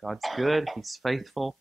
God's good, He's faithful.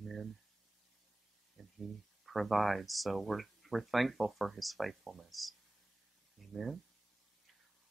Amen. And He provides. So we're, we're thankful for His faithfulness. Amen.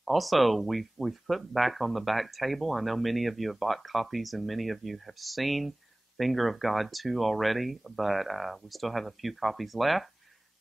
Also, we've, we've put back on the back table, I know many of you have bought copies and many of you have seen Finger of God 2 already, but uh, we still have a few copies left.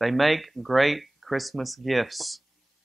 They make great Christmas gifts.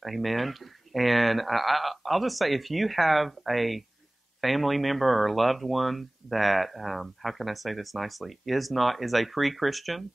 Amen. And I, will just say if you have a family member or loved one that, um, how can I say this nicely, is not, is a pre Christian,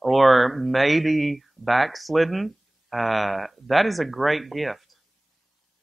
or maybe backslidden, uh, that is a great gift.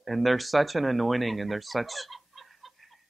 And there's such an anointing, and there's such,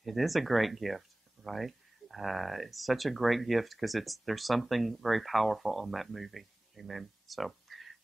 it is a great gift, right? Uh, it's such a great gift because it's there's something very powerful on that movie. Amen. So,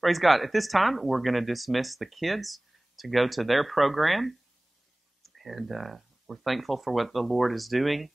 praise God. At this time, we're going to dismiss the kids to go to their program, and uh, we're thankful for what the Lord is doing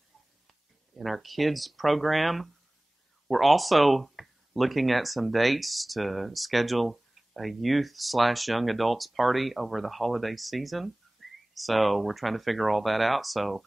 in our kids program. We're also looking at some dates to schedule a youth slash young adults party over the holiday season. So we're trying to figure all that out. So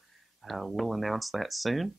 uh, we'll announce that soon.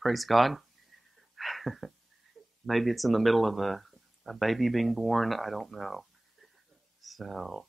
Praise God. Maybe it's in the middle of a, a baby being born. I don't know. So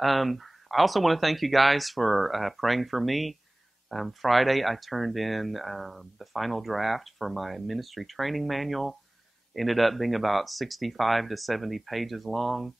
um, I also want to thank you guys for uh, praying for me. Um, Friday, I turned in um, the final draft for my ministry training manual ended up being about 65 to 70 pages long,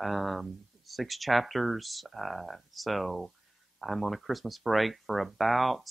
um, six chapters. Uh, so I'm on a Christmas break for about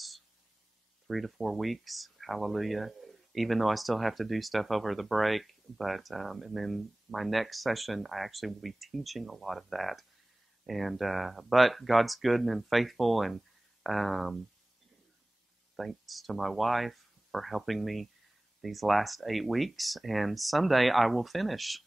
three to four weeks. Hallelujah. Even though I still have to do stuff over the break, but um, and then my next session, I actually will be teaching a lot of that. And uh, but God's good and faithful, and um, thanks to my wife for helping me these last eight weeks, and someday I will finish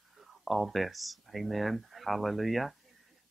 all this. Amen. Hallelujah.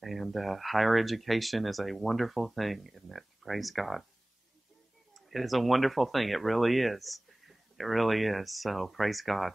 And uh, higher education is a wonderful thing, isn't it? Praise God. It is a wonderful thing. It really is. It really is. So praise God.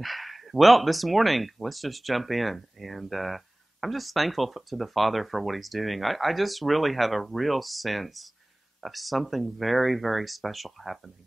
Well, this morning, let's just jump in. And uh, I'm just thankful to the Father for what He's doing. I, I just really have a real sense of something very, very special happening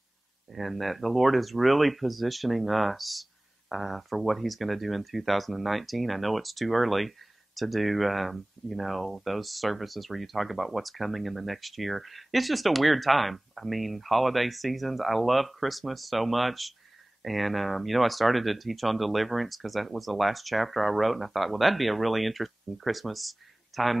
and that the Lord is really positioning us uh, for what He's going to do in 2019. I know it's too early to do, um, you know, those services where you talk about what's coming in the next year. It's just a weird time. I mean, holiday seasons. I love Christmas so much. And, um, you know, I started to teach on deliverance because that was the last chapter I wrote. And I thought, well, that'd be a really interesting Christmas time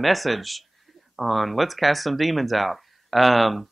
message on let's cast some demons out. Um,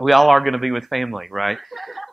we all are going to be with family, right?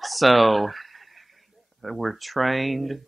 So we're trained,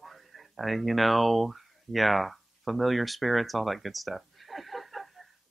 uh, you know, yeah, familiar spirits, all that good stuff.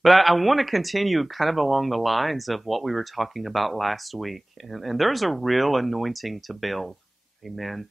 But I, I want to continue kind of along the lines of what we were talking about last week. And, and there's a real anointing to build. Amen.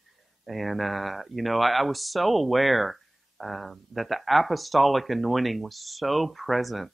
And, uh, you know, I, I, was so aware um, that the apostolic anointing was so present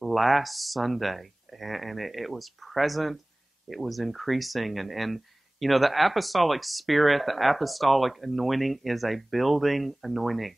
last Sunday. And, and it, it was present it was increasing and and you know the apostolic spirit the apostolic anointing is a building anointing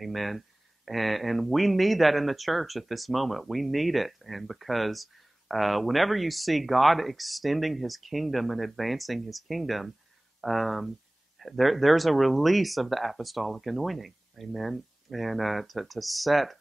amen and, and we need that in the church at this moment we need it and because uh, whenever you see god extending his kingdom and advancing his kingdom um, there, there's a release of the apostolic anointing amen and uh, to, to set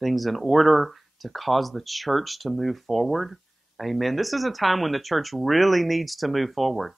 things in order to cause the church to move forward Amen. This is a time when the church really needs to move forward.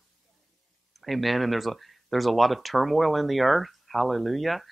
Amen. And there's a there's a lot of turmoil in the earth. Hallelujah.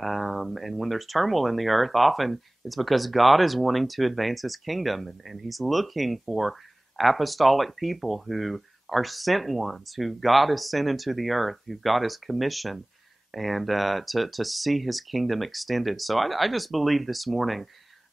Um, and when there's turmoil in the earth, often it's because God is wanting to advance His kingdom, and, and He's looking for apostolic people who are sent ones, who God has sent into the earth, who God has commissioned, and uh, to to see His kingdom extended. So I, I just believe this morning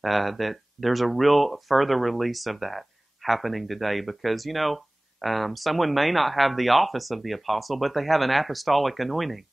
uh, that there's a real further release of that happening today because, you know, um, someone may not have the office of the apostle, but they have an apostolic anointing.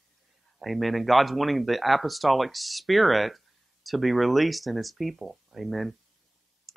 Amen. And God's wanting the apostolic spirit to be released in his people. Amen.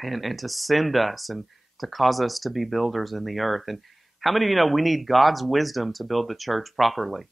And, and to send us and to cause us to be builders in the earth. And how many of you know we need God's wisdom to build the church properly?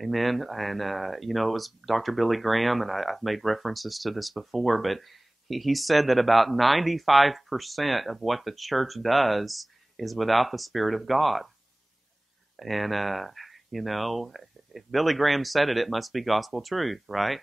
Amen. And, uh, you know, it was Dr. Billy Graham, and I, have made references to this before, but he, he said that about 95% of what the church does is without the Spirit of God. And, uh, you know, if Billy Graham said it, it must be gospel truth, right?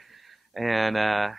And, uh,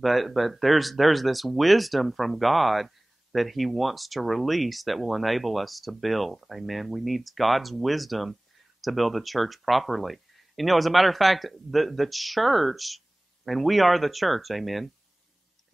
but, but there's, there's this wisdom from God that he wants to release that will enable us to build. Amen. We need God's wisdom to build the church properly. And, you know, as a matter of fact, the, the church, and we are the church, amen.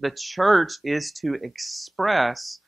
The church is to express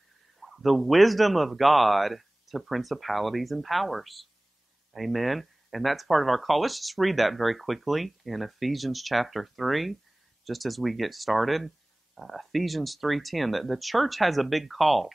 the wisdom of God to principalities and powers. Amen. And that's part of our call. Let's just read that very quickly in Ephesians chapter 3, just as we get started. Uh, Ephesians 3:10. The, the church has a big call,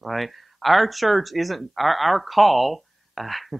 right? Our church isn't our, our call uh,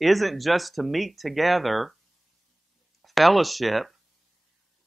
isn't just to meet together, fellowship,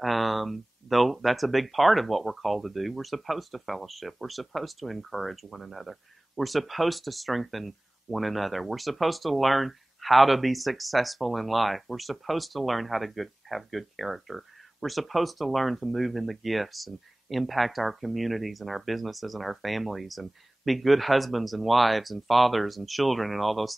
um, though that's a big part of what we're called to do. We're supposed to fellowship. We're supposed to encourage one another. We're supposed to strengthen one another. We're supposed to learn how to be successful in life. We're supposed to learn how to good, have good character. We're supposed to learn to move in the gifts and impact our communities and our businesses and our families and be good husbands and wives and fathers and children and all those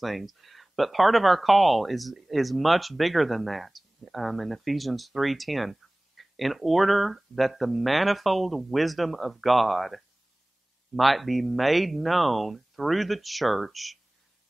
things. But part of our call is is much bigger than that. Um, in Ephesians 3:10, in order that the manifold wisdom of God might be made known through the church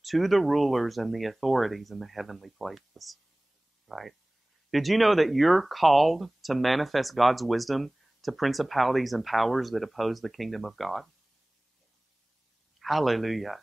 to the rulers and the authorities in the heavenly places. Right? Did you know that you're called to manifest God's wisdom to principalities and powers that oppose the kingdom of God? Hallelujah.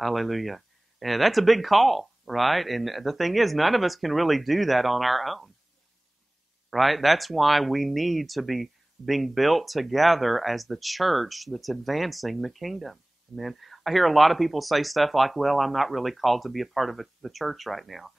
Hallelujah. And that's a big call, right? And the thing is, none of us can really do that on our own, right? That's why we need to be being built together as the church that's advancing the kingdom. Amen. I hear a lot of people say stuff like, well, I'm not really called to be a part of the church right now.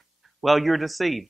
Well, you're deceived.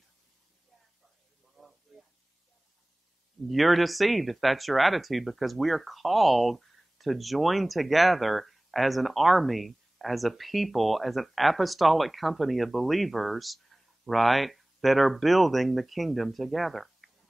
You're deceived if that's your attitude because we are called to join together as an army as a people, as an apostolic company of believers, right, that are building the kingdom together,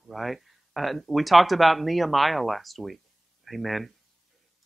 right? Uh, we talked about Nehemiah last week, amen.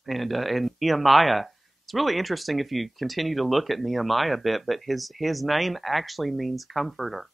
And uh, and Nehemiah, it's really interesting if you continue to look at Nehemiah a bit, but his his name actually means comforter,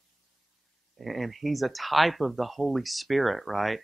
and he's a type of the Holy Spirit, right?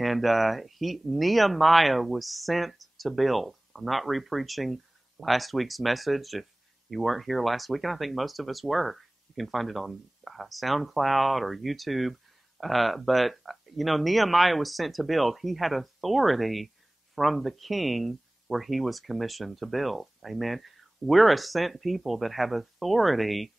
And uh, he Nehemiah was sent to build. I'm not repreaching last week's message. If you weren't here last week, and I think most of us were, you can find it on uh, SoundCloud or YouTube. Uh, but, you know, Nehemiah was sent to build. He had authority from the king where he was commissioned to build. Amen. We're a sent people that have authority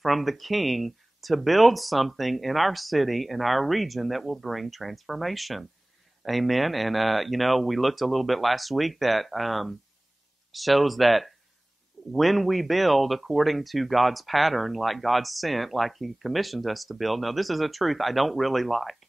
from the king to build something in our city, in our region that will bring transformation. Amen. And, uh, you know, we looked a little bit last week that um, shows that when we build according to God's pattern, like God sent, like He commissioned us to build, now this is a truth I don't really like.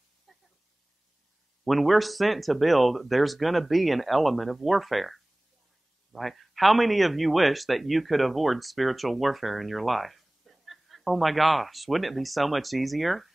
When we're sent to build, there's going to be an element of warfare. Right? How many of you wish that you could avoid spiritual warfare in your life? Oh my gosh, wouldn't it be so much easier?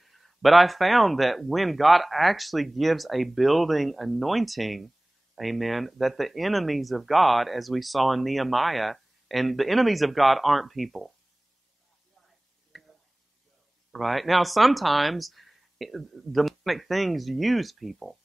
But I found that when God actually gives a building anointing, amen, that the enemies of God, as we saw in Nehemiah, and the enemies of God aren't people. Right? Now, sometimes eh, demonic things use people.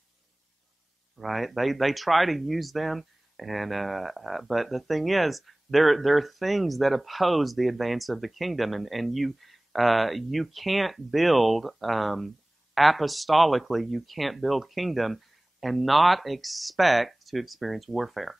Right? They, they try to use them, and uh, uh, but the thing is, there, there are things that oppose the advance of the kingdom, and, and you, uh, you can't build um, apostolically, you can't build kingdom and not expect to experience warfare.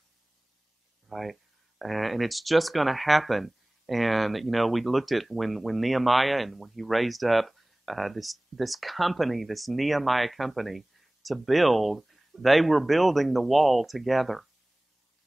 Right? And it's just going to happen. And, you know, we looked at when, when Nehemiah and when he raised up uh, this, this company, this Nehemiah company, to build, they were building the wall together.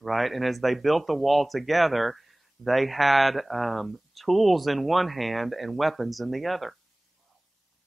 Right? And as they built the wall together, they had um, tools in one hand and weapons in the other.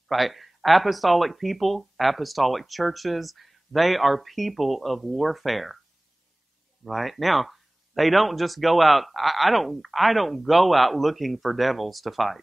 Right? Apostolic people, apostolic churches, they are people of warfare. Right? Now, they don't just go out I, I don't I don't go out looking for devils to fight.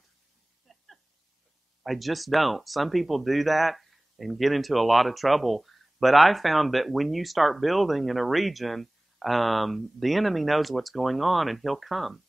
I just don't. Some people do that and get into a lot of trouble. But I found that when you start building in a region, um, the enemy knows what's going on and he'll come.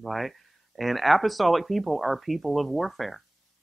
Right? And apostolic people are people of warfare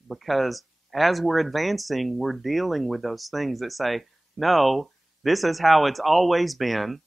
because as we're advancing, we're dealing with those things that say, no, this is how it's always been.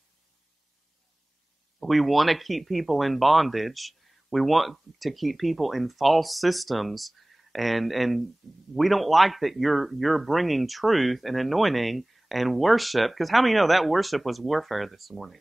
We want to keep people in bondage. We want to keep people in false systems and and we don't like that you're you're bringing truth and anointing and worship because how many know that worship was warfare this morning?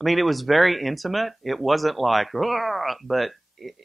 I mean it was very intimate. It wasn't like but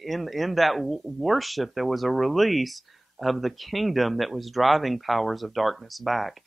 in in that w- worship there was a release of the kingdom that was driving powers of darkness back.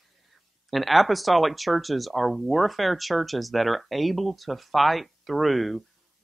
And apostolic churches are warfare churches that are able to fight through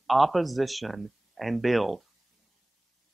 opposition and build.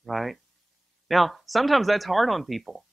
Right? Now, sometimes that's hard on people.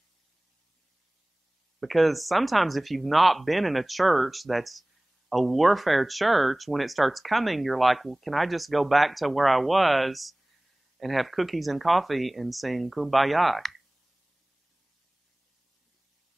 Because sometimes if you've not been in a church that's a warfare church, when it starts coming, you're like, well, can I just go back to where I was and have cookies and coffee and sing kumbaya?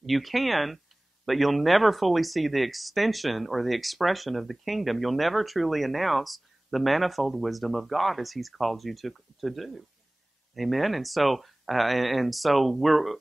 You can, but you'll never fully see the extension or the expression of the kingdom. You'll never truly announce the manifold wisdom of God as He's called you to, to do. Amen. And so uh, and, and, so we're uh,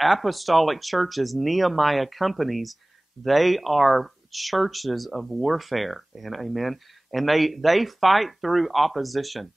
apostolic churches, Nehemiah companies, they are churches of warfare. And amen. And they they fight through opposition.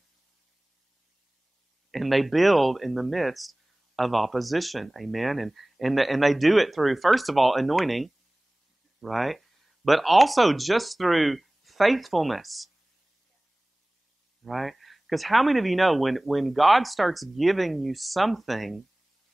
And they build in the midst of opposition. Amen. And and the, and they do it through first of all anointing, right? But also just through faithfulness. Right? Because how many of you know when, when God starts giving you something,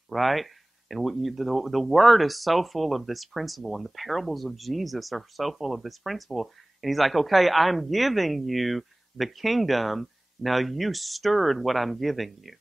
right? And you, the, the word is so full of this principle, and the parables of Jesus are so full of this principle. And he's like, okay, I'm giving you the kingdom. Now you stirred what I'm giving you.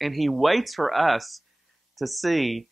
And he waits for us to see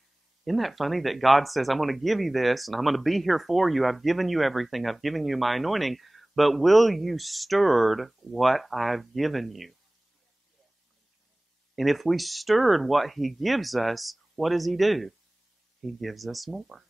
isn't that funny that God says, I'm going to give you this and I'm going to be here for you. I've given you everything. I've given you my anointing but will you stirred what I've given you? And if we stirred what He gives us, what does He do? He gives us more.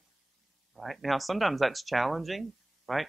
Right? Now, sometimes that's challenging, right?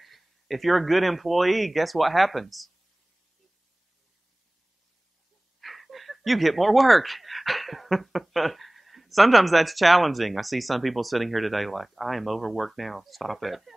If you're a good employee, guess what happens? you get more work. sometimes that's challenging. I see some people sitting here today like, I am overworked now. Stop it.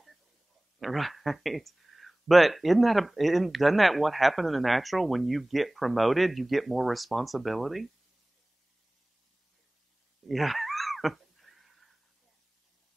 Right? But isn't that a, isn't, doesn't that what happened in the natural? When you get promoted, you get more responsibility. Yeah.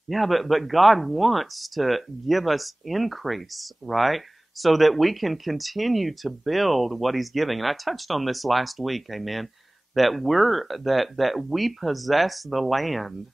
yeah, but but God wants to give us increase, right? So that we can continue to build what He's giving. And I touched on this last week, amen. That we're that that we possess the land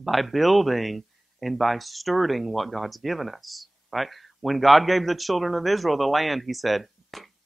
by building and by stewarding what God's given us, right? When God gave the children of Israel the land, He said,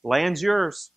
Land's yours.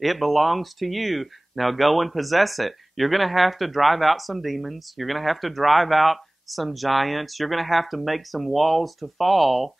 It belongs to you. Now go and possess it. You're going to have to drive out some demons. You're going to have to drive out some giants. You're going to have to make some walls to fall.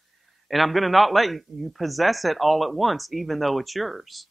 And I'm going to not let you possess it all at once, even though it's yours.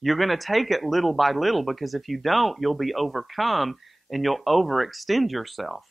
You're going to take it little by little because if you don't, you'll be overcome and you'll overextend yourself.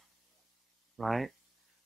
Right?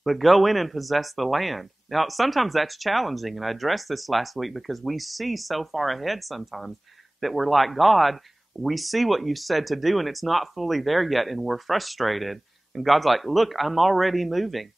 But go in and possess the land. Now, sometimes that's challenging, and I addressed this last week because we see so far ahead sometimes that we're like, God, we see what you said to do, and it's not fully there yet, and we're frustrated. And God's like, Look, I'm already moving.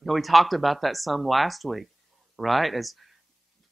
You know, we talked about that some last week, right? As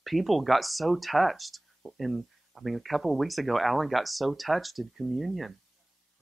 people got so touched. And I mean, a couple of weeks ago, Alan got so touched in communion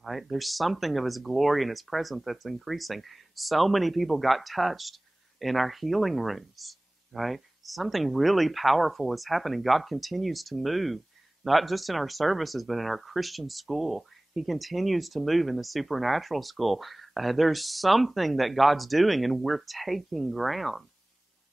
right? There's something of His glory and His presence that's increasing. So many people got touched in our healing rooms, right? Something really powerful is happening. God continues to move, not just in our services, but in our Christian school. He continues to move in the supernatural school. Uh, there's something that God's doing, and we're taking ground,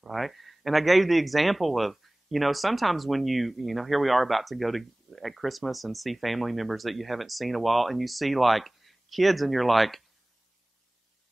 right? And I gave the example of you know, sometimes when you, you know, here we are about to go to at Christmas and see family members that you haven't seen a while, and you see like kids, and you're like,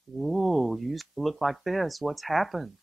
"Whoa, you used to look like this. What's happened?"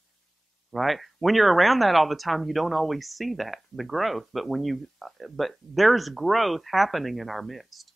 Right? When you're around that all the time, you don't always see that the growth. But when you, uh, but there's growth happening in our midst.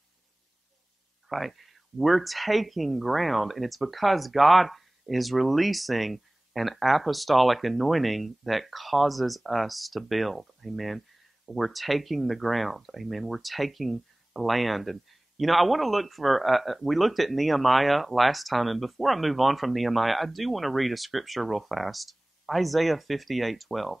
Right? we're taking ground, and it's because God is releasing an apostolic anointing that causes us to build. Amen. We're taking the ground. Amen. We're taking land. And, you know, I want to look for, uh, uh we looked at Nehemiah last time, and before I move on from Nehemiah, I do want to read a scripture real fast Isaiah 58 12.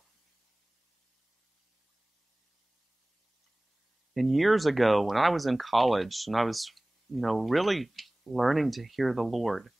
And years ago, when I was in college and I was, you know, really learning to hear the Lord,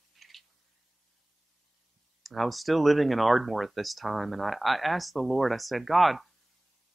I was still living in Ardmore at this time, and I, I asked the Lord, I said, God,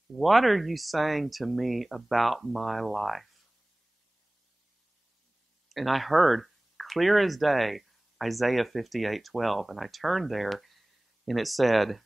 what are you saying to me about my life? And I heard clear as day Isaiah 58 12. And I turned there and it said,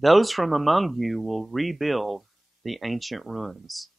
Those from among you will rebuild the ancient ruins.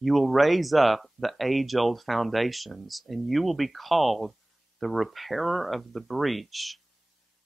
You will raise up the age old foundations, and you will be called the repairer of the breach,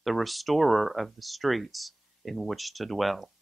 the restorer of the streets in which to dwell.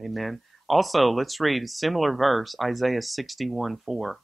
Amen. Also, let's read a similar verse, Isaiah 61 4.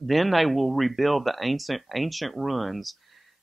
Then they will rebuild the ancient, ancient ruins.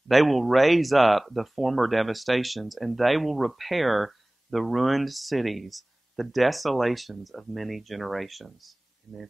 They will raise up the former devastations, and they will repair the ruined cities, the desolations of many generations. Amen.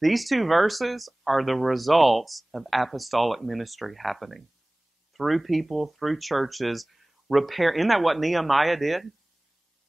These two verses are the results of apostolic ministry happening through people, through churches, repair. Isn't that what Nehemiah did?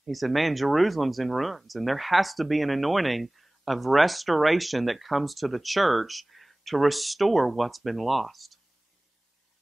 He said, Man, Jerusalem's in ruins, and there has to be an anointing of restoration that comes to the church to restore what's been lost.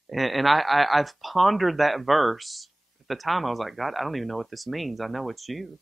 And, and I, I, I've pondered that verse. At the time, I was like, God, I don't even know what this means. I know it's you.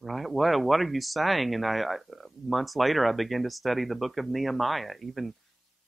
Right? What, what are you saying? And I, I months later, I began to study the book of Nehemiah, even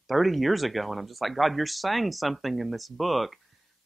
30 years ago. And I'm just like, God, you're saying something in this book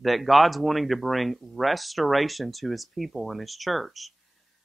that God's wanting to bring restoration to his people and his church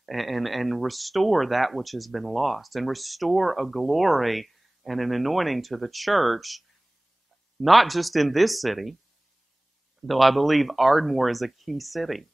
and, and, and restore that which has been lost and restore a glory and an anointing to the church, not just in this city, though I believe Ardmore is a key city.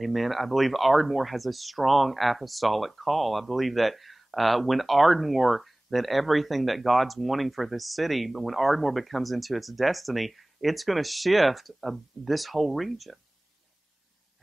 Amen. I believe Ardmore has a strong apostolic call. I believe that uh, when Ardmore that everything that God's wanting for this city, when Ardmore becomes into its destiny, it's going to shift uh, this whole region.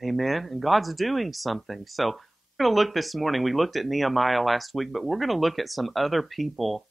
Amen. And God's doing something. So we're going to look this morning. We looked at Nehemiah last week, but we're going to look at some other people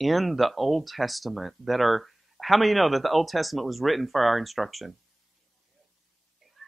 in the Old Testament that are. How many know that the Old Testament was written for our instruction?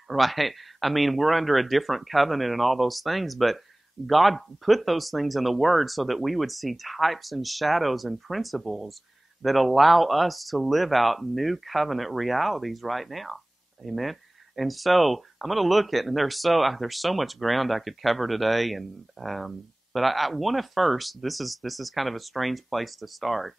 Right? I mean, we're under a different covenant and all those things, but God put those things in the Word so that we would see types and shadows and principles that allow us to live out new covenant realities right now. Amen. And so I'm going to look at, and there's so uh, there's so much ground I could cover today, and um, but I, I want to first. This is this is kind of a strange place to start,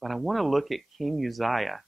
but I want to look at King Uzziah,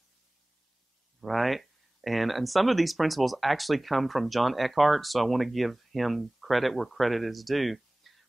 right? And, and some of these principles actually come from John Eckhardt, so I want to give him credit where credit is due.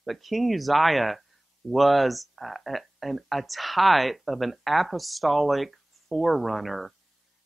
But King Uzziah was a, a, a type of an apostolic forerunner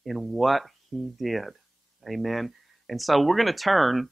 in what he did. Amen. And so we're going to turn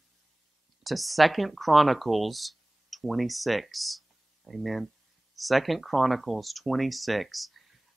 to Second Chronicles 26. Amen. Second Chronicles 26.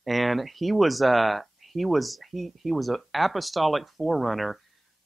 And he was a he was he he was an apostolic forerunner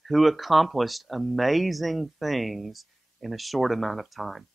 who accomplished amazing things in a short amount of time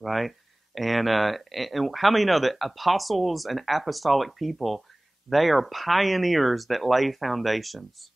right? And uh, and how many know that apostles and apostolic people they are pioneers that lay foundations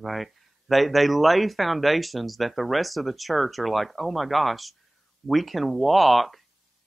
right? They they lay foundations that the rest of the church are like oh my gosh we can walk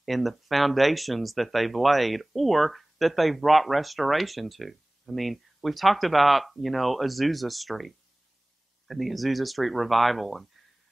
in the foundations that they've laid or that they've brought restoration to I mean, we've talked about, you know, Azusa Street and the Azusa Street revival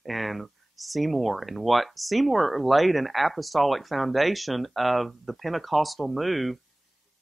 and, and Seymour and what Seymour laid an apostolic foundation of the Pentecostal move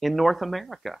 in North America,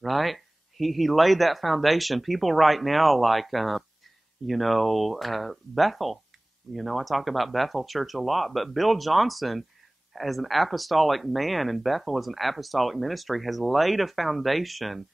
right? He, he laid that foundation. People right now, like, um, you know, uh, Bethel, you know, I talk about Bethel Church a lot, but Bill Johnson as an apostolic man and Bethel as an apostolic ministry has laid a foundation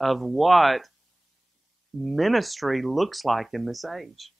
of what ministry looks like in this age.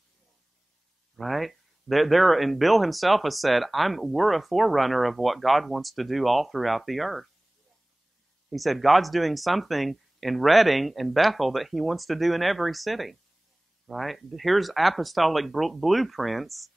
Right? There, there and Bill himself has said, I'm we're a forerunner of what God wants to do all throughout the earth. He said, God's doing something in Redding and Bethel that He wants to do in every city. Right? Here's apostolic blueprints.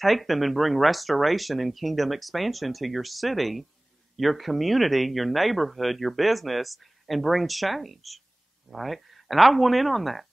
Take them and bring restoration and kingdom expansion to your city, your community, your neighborhood, your business, and bring change. Right? And I want in on that.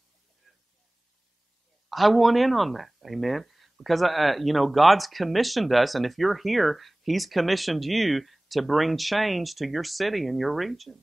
I want in on that. Amen. Because, uh, you know, God's commissioned us, and if you're here, He's commissioned you to bring change to your city and your region.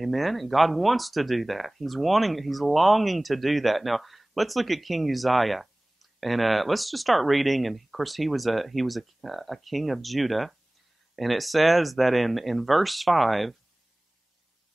Amen. And God wants to do that. He's wanting, He's longing to do that. Now, let's look at King Uzziah, and uh, let's just start reading. And of course, he was a he was a, a king of Judah, and it says that in in verse five,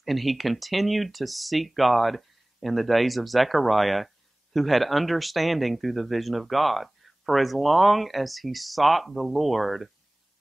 and he continued to seek God in the days of Zechariah, who had understanding through the vision of God. For as long as he sought the Lord,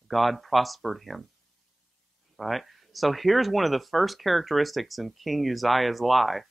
God prospered him. Right? So here's one of the first characteristics in King Uzziah's life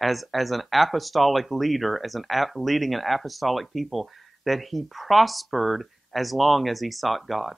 as, as an apostolic leader, as an leading an apostolic people, that he prospered as long as he sought God.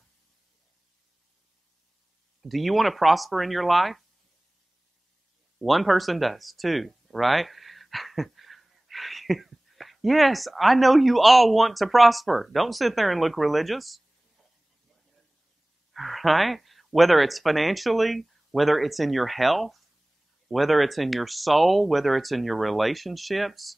Do you want to prosper in your life? One person does, two, right? yes, I know you all want to prosper. Don't sit there and look religious. Right? Whether it's financially, whether it's in your health, whether it's in your soul, whether it's in your relationships.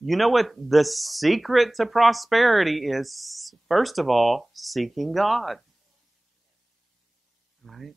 You know what the secret to prosperity is? First of all, seeking God. Right?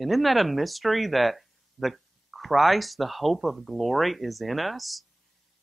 And isn't that a mystery that the Christ, the hope of glory, is in us,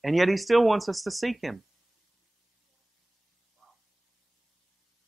and yet He still wants us to seek Him?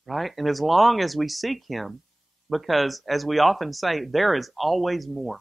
Right? And as long as we seek Him, because as we often say, there is always more.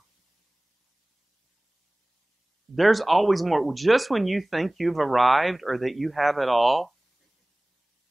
There's always more. Just when you think you've arrived or that you have it all,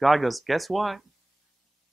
God goes, guess what?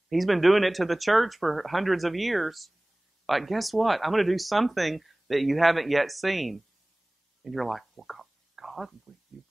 He's been doing it to the church for hundreds of years. Like, guess what? I'm going to do something that you haven't yet seen. And you're like, well, God, God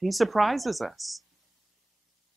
He surprises us.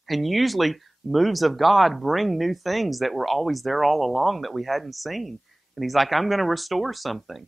And usually, moves of God bring new things that were always there all along that we hadn't seen. And He's like, I'm going to restore something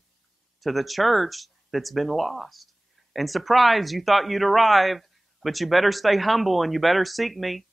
to the church that's been lost. And surprise, you thought you'd arrived, but you better stay humble and you better seek me.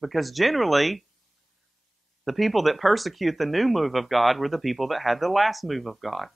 Because generally, the people that persecute the new move of God were the people that had the last move of God.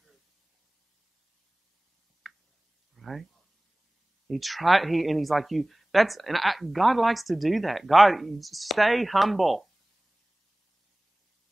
Right? He tried he and he's like you that's and I, God likes to do that. God stay humble.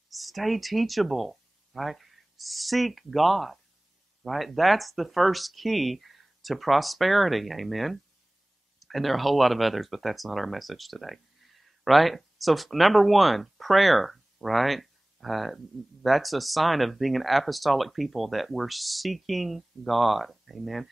Stay teachable, right? Seek God right? That's the first key to prosperity. Amen. And there are a whole lot of others, but that's not our message today, right? So, number one, prayer, right? Uh, that's a sign of being an apostolic people that we're seeking God. Amen.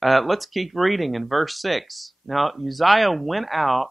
Uh, let's keep reading in verse 6. Now, Uzziah went out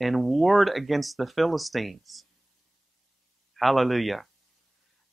and warred against the Philistines. Hallelujah.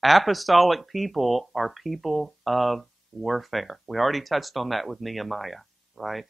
Apostolic people are people of warfare. We already touched on that with Nehemiah, right?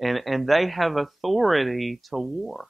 And, and they have authority to war,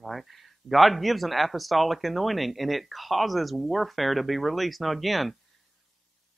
right? God gives an apostolic anointing and it causes warfare to be released. Now, again,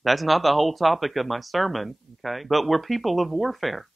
that's not the whole topic of my sermon, okay? But we're people of warfare,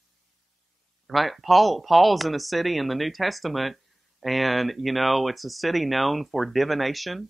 right? Paul Paul's in a city in the New Testament, and you know it's a city known for divination,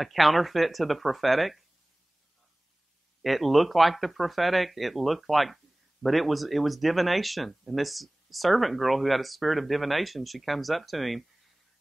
a counterfeit to the prophetic, it looked like the prophetic. It looked like, but it was it was divination. And this servant girl who had a spirit of divination, she comes up to him,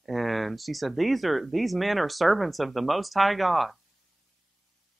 and she said, "These are these men are servants of the Most High God."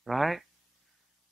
Right?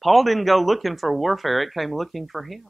Paul didn't go looking for warfare; it came looking for him.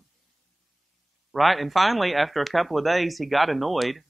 Right? And finally, after a couple of days, he got annoyed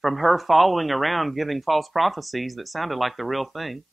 from her following around giving false prophecies that sounded like the real thing.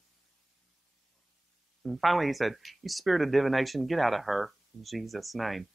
And finally, he said, You spirit of divination, get out of her in Jesus' name.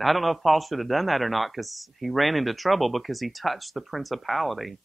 Now, I don't know if Paul should have done that or not because he ran into trouble because he touched the principality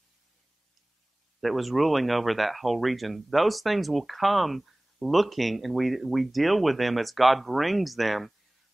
that was ruling over that whole region. Those things will come looking, and we, we deal with them as God brings them.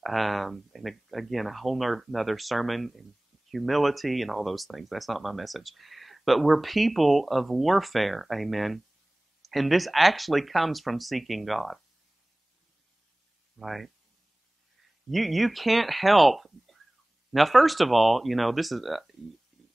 Um, and again, a whole another sermon and humility and all those things. That's not my message. but we're people of warfare. Amen. And this actually comes from seeking God. Right? You you can't help. Now, first of all, you know this is uh,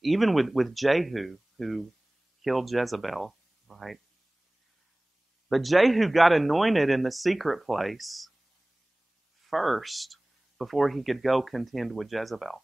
even with with Jehu who killed Jezebel, right? But Jehu got anointed in the secret place first before he could go contend with Jezebel.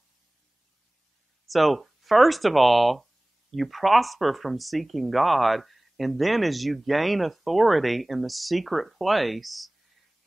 So, first of all, you prosper from seeking God, and then as you gain authority in the secret place,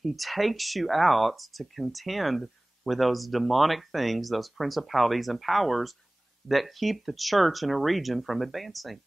he takes you out to contend with those demonic things, those principalities and powers that keep the church in a region from advancing.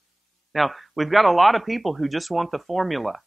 Now, we've got a lot of people who just want the formula.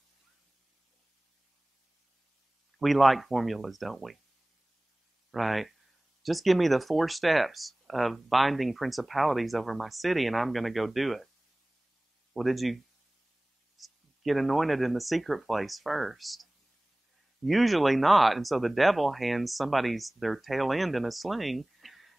We like formulas, don't we? Right? Just give me the four steps of binding principalities over my city and I'm going to go do it. Well, did you get anointed in the secret place first? Usually not. And so the devil hands somebody's their tail end in a sling,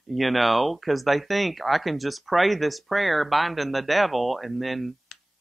you know, because they think I can just pray this prayer binding the devil and then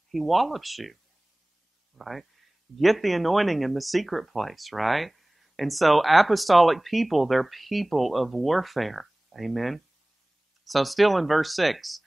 he wallops you. Right? Get the anointing in the secret place, right? And so apostolic people, they're people of warfare. Amen. So still in verse 6,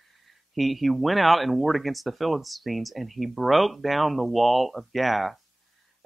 he, he went out and warred against the Philistines, and he broke down the wall of Gath,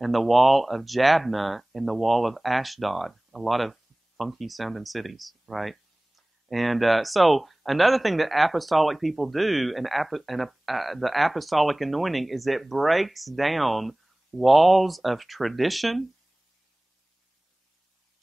and the wall of Jabneh, and the wall of Ashdod. A lot of funky sounding cities, right? And uh, so another thing that apostolic people do, and, and uh, the apostolic anointing, is it breaks down walls of tradition,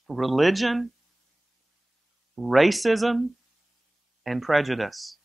religion, racism, and prejudice.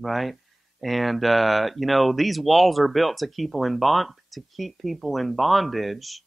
Right? And uh, you know these walls are built to keep people in bond to keep people in bondage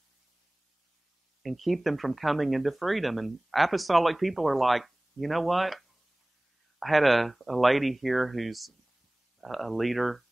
and keep them from coming into freedom. And apostolic people are like, you know what? I had a, a lady here who's a leader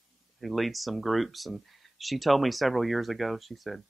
who leads some groups, and she told me several years ago, she said,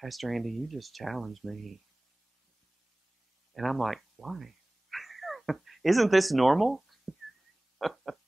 Pastor Andy, you just challenged me. And I'm like, why? Isn't this normal?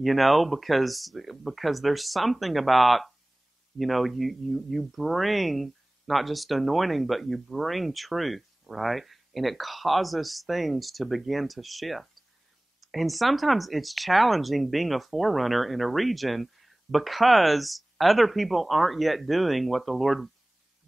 you know, because because there's something about you know you you you bring not just anointing, but you bring truth, right? And it causes things to begin to shift. And sometimes it's challenging being a forerunner in a region because other people aren't yet doing what the Lord.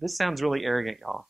This sounds really arrogant, y'all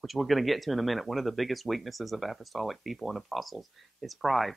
which we're going to get to in a minute. One of the biggest weaknesses of apostolic people and apostles is pride.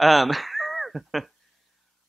Um,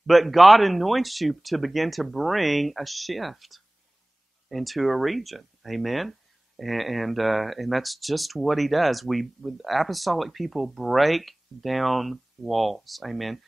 but God anoints you to begin to bring a shift into a region. Amen. And and, uh, and that's just what He does. We apostolic people break down walls. Amen.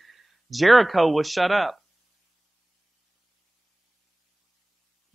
Jericho was shut up.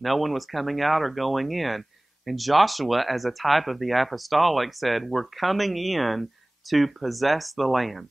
No one was coming out or going in. And Joshua, as a type of the apostolic, said, We're coming in to possess the land.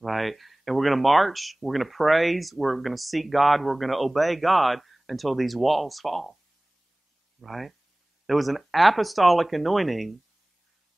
Right? And we're going to march, we're going to praise, we're going to seek God, we're going to obey God until these walls fall. Right? There was an apostolic anointing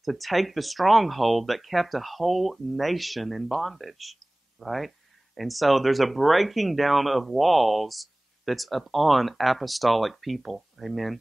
to take the stronghold that kept a whole nation in bondage. Right? And so there's a breaking down of walls that's upon apostolic people. Amen.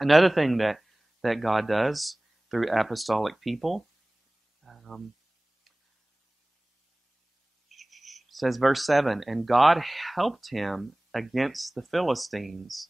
Another thing that, that God does through apostolic people um, says, verse 7 And God helped him against the Philistines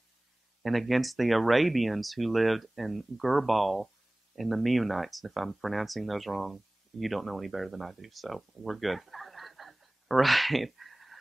and against the Arabians who lived in Gurbaal and the Meunites. And if I'm pronouncing those wrong, you don't know any better than I do, so we're good. right.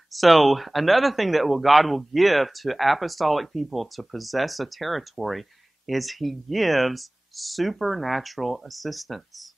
So, another thing that will God will give to apostolic people to possess a territory is he gives supernatural assistance.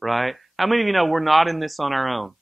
Right? How many of you know we're not in this on our own?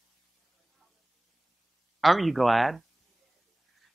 Aren't you glad?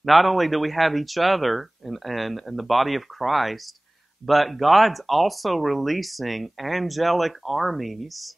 Not only do we have each other and, and, and the body of Christ, but God's also releasing angelic armies.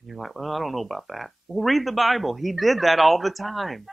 And you're like, well, I don't know about that. Well, read the Bible. He did that all the time.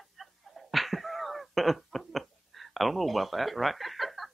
I don't know about that, right?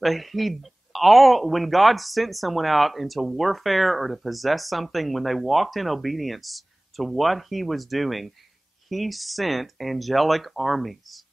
But he all when God sent someone out into warfare or to possess something, when they walked in obedience to what he was doing, he sent angelic armies.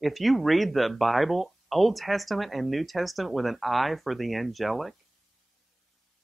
If you read the Bible, Old Testament and New Testament, with an eye for the angelic,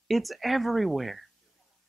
it's everywhere.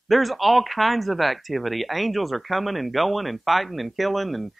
There's all kinds of activity. Angels are coming and going and fighting and killing and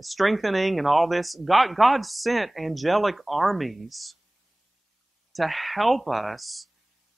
strengthening and all this. God, God sent angelic armies to help us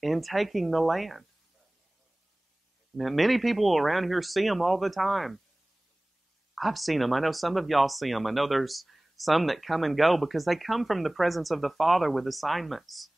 in taking the land. Now, many people around here see them all the time. I've seen them. I know some of y'all see them. I know there's some that come and go because they come from the presence of the Father with assignments.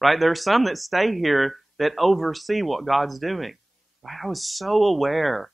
Right? There are some that stay here that oversee what God's doing. Right? I was so aware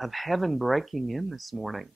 of heaven breaking in this morning.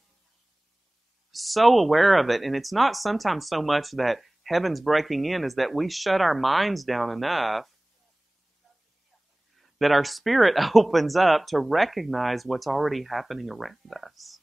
So aware of it. And it's not sometimes so much that heaven's breaking in, is that we shut our minds down enough that our spirit opens up to recognize what's already happening around us.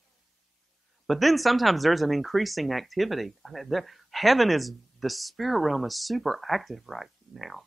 But then sometimes there's an increasing activity. I mean, there, heaven is, the spirit realm is super active right now.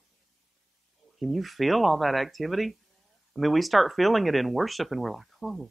Can you feel all that activity? I mean, we start feeling it in worship and we're like, oh,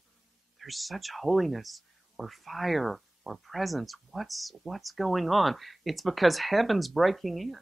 there's such holiness or fire or presence. What's, what's going on? It's because heaven's breaking in.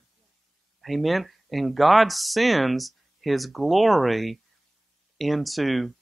Amen. And God sends his glory into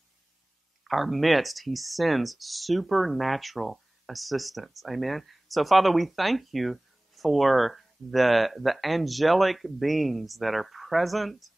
our midst. He sends supernatural assistance. Amen. So, Father, we thank you for the, the angelic beings that are present.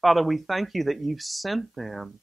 Father, we thank you that you've sent them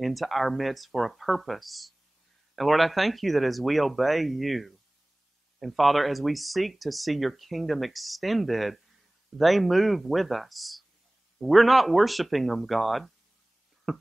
into our midst for a purpose. And Lord, I thank you that as we obey you, and Father, as we seek to see your kingdom extended, they move with us. We're not worshiping them, God.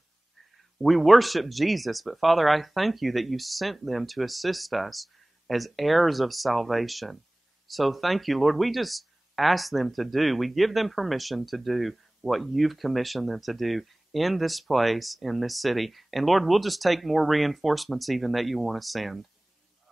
we worship Jesus, but Father, I thank you that you sent them to assist us as heirs of salvation. So thank you, Lord. We just ask them to do, we give them permission to do what you've commissioned them to do in this place, in this city. And Lord, we'll just take more reinforcements even that you want to send.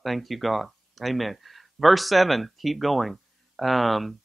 Thank you, God. Amen. Verse 7, keep going. Um,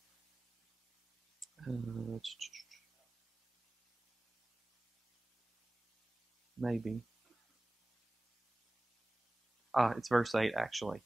uh, maybe. Ah, it's verse 8 actually.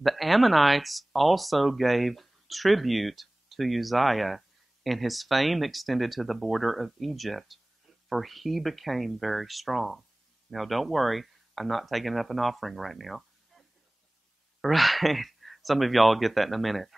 The Ammonites also gave tribute to Uzziah, and his fame extended to the border of Egypt, for he became very strong. Now, don't worry, I'm not taking up an offering right now. Right? Some of y'all get that in a minute.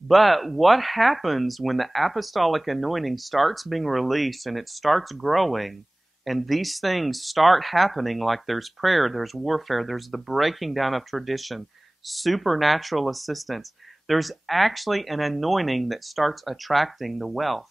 But what happens when the apostolic anointing starts being released and it starts growing? And these things start happening like there's prayer, there's warfare, there's the breaking down of tradition, supernatural assistance. There's actually an anointing that starts attracting the wealth.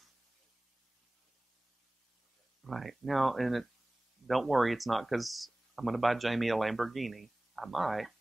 Right. Now, and it, don't worry, it's not because I'm going to buy Jamie a Lamborghini. I might.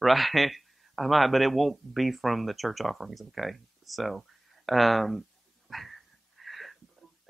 Right? I might, but it won't be from the church offerings, okay? So, um,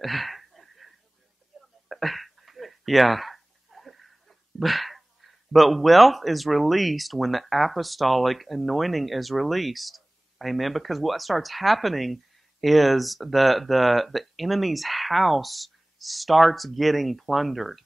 yeah. But, but wealth is released when the apostolic anointing is released. Amen. Because what starts happening is the, the, the enemy's house starts getting plundered.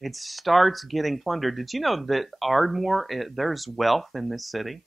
It starts getting plundered. Did you know that Ardmore, eh, there's wealth in this city?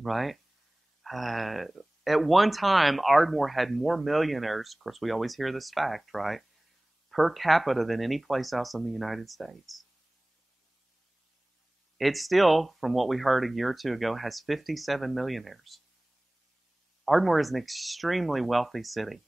Right? Uh, at one time, Ardmore had more millionaires, of course, we always hear this fact, right, per capita than any place else in the United States. It still, from what we heard a year or two ago, has 57 millionaires. Ardmore is an extremely wealthy city,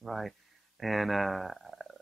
right? And uh,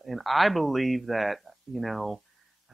and I believe that you know,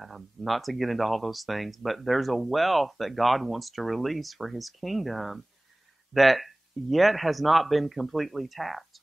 um, not to get into all those things, but there's a wealth that God wants to release for His kingdom that yet has not been completely tapped,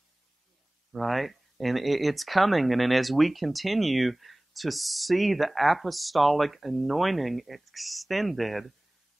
right? And it's coming. And as we continue to see the apostolic anointing extended,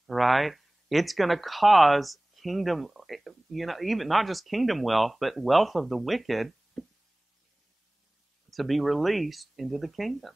right, it's going to cause kingdom, you know, even not just kingdom wealth, but wealth of the wicked to be released into the kingdom.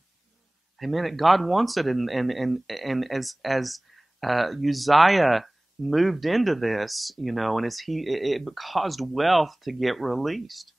Amen. God wants it, and and and and as as uh, Uzziah moved into this, you know, and as he it caused wealth to get released.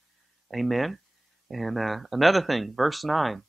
Amen. And uh, another thing, verse 9.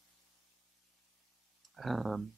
Um,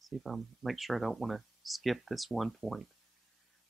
see if I make sure I don't want to skip this one point.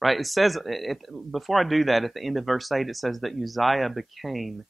Right? It says, it, before I do that, at the end of verse 8, it says that Uzziah became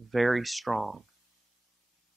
very strong.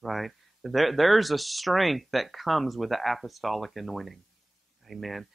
Right? There, there's a strength that comes with the apostolic anointing. Amen.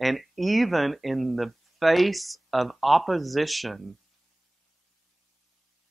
And even in the face of opposition,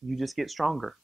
you just get stronger.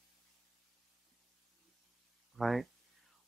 Right?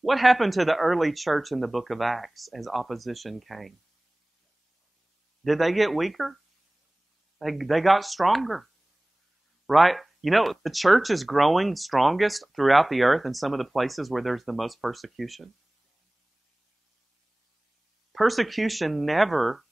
What happened to the early church in the book of Acts as opposition came? Did they get weaker? They, they got stronger. Right? You know, the church is growing strongest throughout the earth in some of the places where there's the most persecution. Persecution never,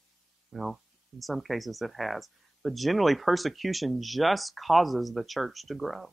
well, in some cases it has, but generally persecution just causes the church to grow.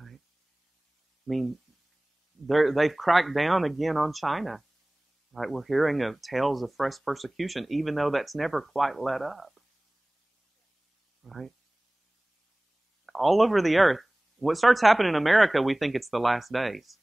Right? I mean, they've cracked down again on China. Right? We're hearing of tales of fresh persecution, even though that's never quite let up. Right? All over the earth. What starts happening in America, we think it's the last days.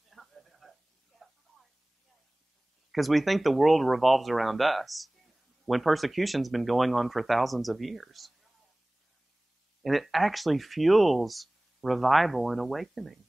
Because we think the world revolves around us when persecution's been going on for thousands of years. And it actually fuels revival and awakening.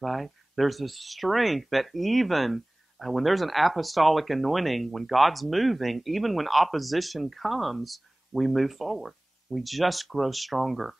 Right? There's a strength that even uh, when there's an apostolic anointing, when God's moving, even when opposition comes, we move forward. We just grow stronger.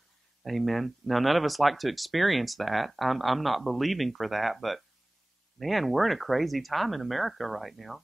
Amen. Now, none of us like to experience that. I'm, I'm not believing for that, but man, we're in a crazy time in America right now.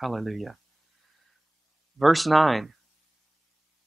Hallelujah. Verse 9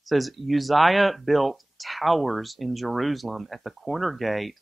says Uzziah built towers in Jerusalem at the corner gate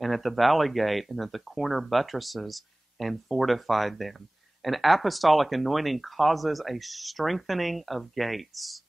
and at the valley gate and at the corner buttresses and fortified them. An apostolic anointing causes a strengthening of gates.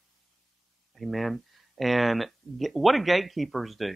Amen. And what do gatekeepers do?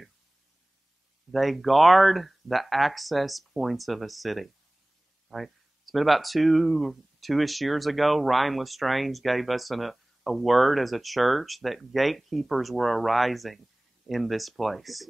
They guard the access points of a city. Right? It's been about two two-ish years ago. Ryan LeStrange gave us an, a, a word as a church that gatekeepers were arising in this place.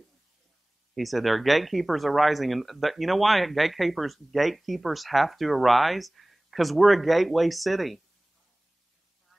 He said there are gatekeepers arising, and the, you know why gatekeepers gatekeepers have to arise? Because we're a gateway city.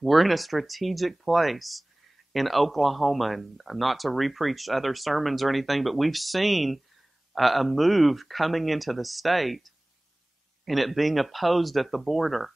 We're in a strategic place in Oklahoma, and not to repreach other sermons or anything, but we've seen a, move coming into the state, and it being opposed at the border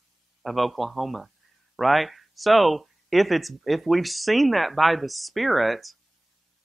of Oklahoma, right? So if it's if we've seen that by the Spirit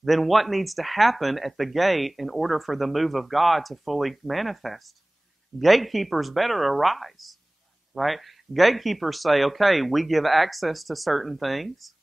then what needs to happen at the gate in order for the move of God to fully manifest? Gatekeepers better arise, right? Gatekeepers say, okay, we give access to certain things,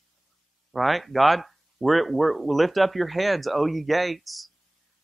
right? God, we're, we're, we lift up your heads, O ye gates,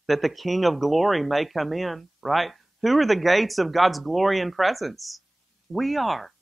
that the King of glory may come in, right? Who are the gates of God's glory and presence? We are,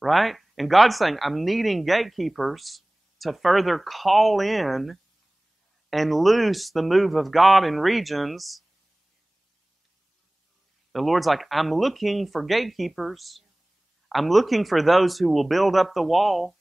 right? And God's saying, I'm needing gatekeepers to further call in and loose the move of God in regions, the Lord's like, I'm looking for gatekeepers. I'm looking for those who will build up the wall,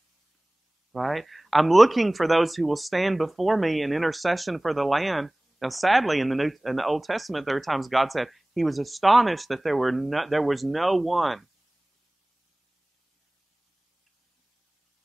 right? I'm looking for those who will stand before me in intercession for the land. Now, sadly, in the New, in the Old Testament, there are times God said He was astonished that there were no, there was no one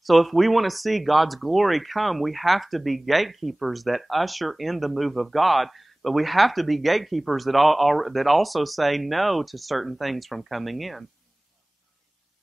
So if we want to see God's glory come, we have to be gatekeepers that usher in the move of God, but we have to be gatekeepers that all, that also say no to certain things from coming in.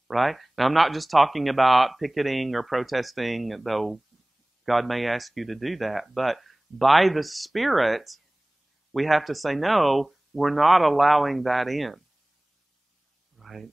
Right? Now I'm not just talking about picketing or protesting, though God may ask you to do that, but by the Spirit, we have to say no, we're not allowing that in. Right?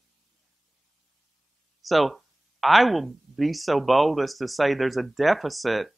So I will be so bold as to say there's a deficit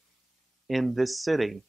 in this city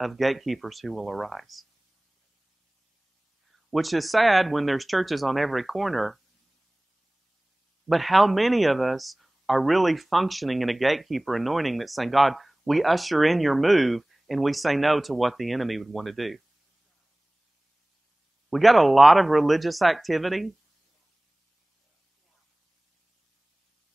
of gatekeepers who will arise. Which is sad when there's churches on every corner. But how many of us are really functioning in a gatekeeper anointing that's saying, God, we usher in your move and we say no to what the enemy would want to do? We got a lot of religious activity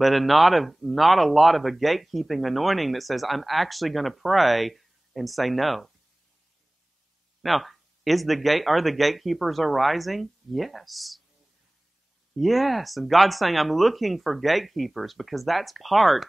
but a not, of, not a lot of a gatekeeping anointing that says, I'm actually going to pray and say no. Now, is the gate, are the gatekeepers arising? Yes. Yes. And God's saying, I'm looking for gatekeepers because that's part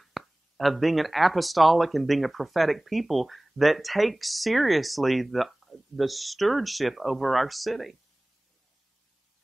of being an apostolic and being a prophetic people that take seriously the, the stewardship over our city.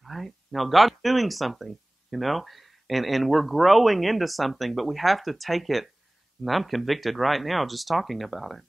Right? Now, God's doing something, you know, and, and we're growing into something, but we have to take it. And I'm convicted right now just talking about it.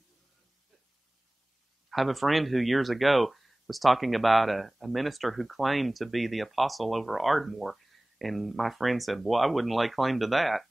I have a friend who years ago was talking about a, a minister who claimed to be the apostle over Ardmore. And my friend said, Well, I wouldn't lay claim to that.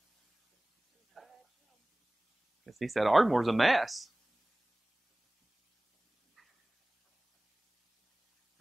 Because he said, Ardmore's a mess.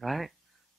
Right?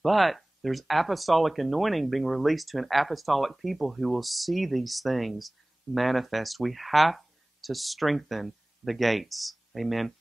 But there's apostolic anointing being released to an apostolic people who will see these things manifest. We have to strengthen the gates. Amen.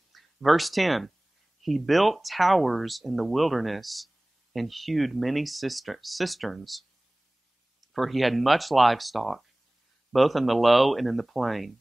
Verse 10 He built towers in the wilderness and hewed many cisterns, for he had much livestock, both in the low and in the plain.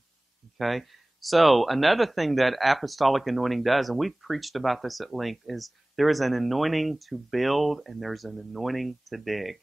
Okay? So, another thing that apostolic anointing does, and we've preached about this at length, is there is an anointing to build and there's an anointing to dig.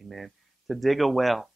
Amen. To dig a well,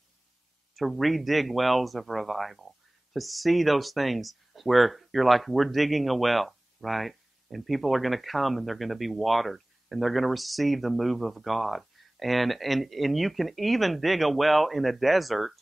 to redig wells of revival, to see those things where you're like, we're digging a well, right? And people are going to come and they're going to be watered and they're going to receive the move of God. And, and, and you can even dig a well in a desert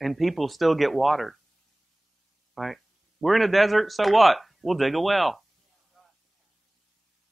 and people still get watered. Right? We're in a desert, so what? We'll dig a well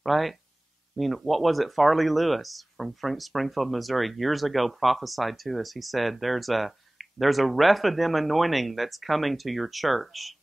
right? I mean, what was it? Farley Lewis from Springfield, Missouri, years ago prophesied to us. He said, "There's a there's a Rephidim anointing that's coming to your church."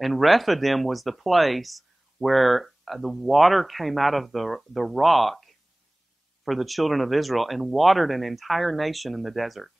And Rephidim was the place where uh, the water came out of the, the rock for the children of Israel and watered an entire nation in the desert.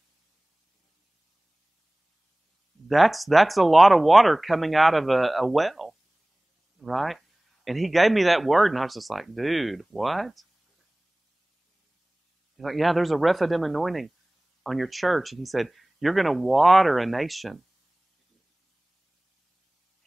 That's, that's a lot of water coming out of a, a well, right? And he gave me that word, and I was just like, dude, what? He's like, yeah, there's a Rephidim anointing on your church. And he said, you're going to water a nation.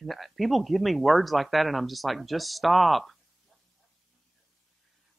And people give me words like that, and I'm just like, just stop.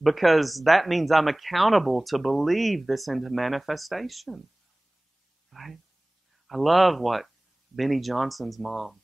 Because that means I'm accountable to believe this into manifestation. Right? I love what Beni Johnson's mom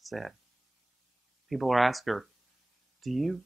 said. People are asking her, do you,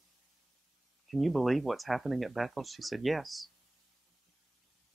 can you believe what's happening at Bethel? She said, Yes.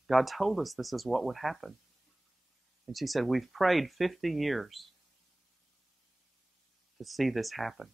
God told us this is what would happen. And she said, We've prayed 50 years to see this happen.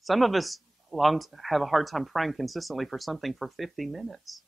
Some of us long have a hard time praying consistently for something for 50 minutes.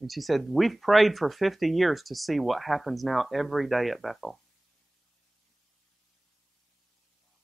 And she said, We've prayed for 50 years to see what happens now every day at Bethel.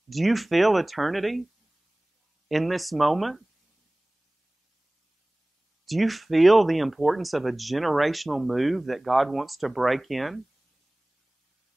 Do you feel eternity in this moment? Do you feel the importance of a generational move that God wants to break in?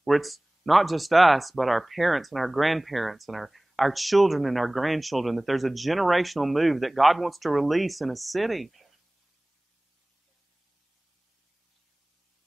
Where it's not just us, but our parents and our grandparents and our, our children and our grandchildren, that there's a generational move that God wants to release in a city.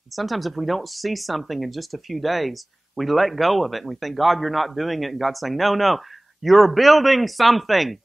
And sometimes, if we don't see something in just a few days, we let go of it and we think, God, you're not doing it. And God's saying, no, no, you're building something.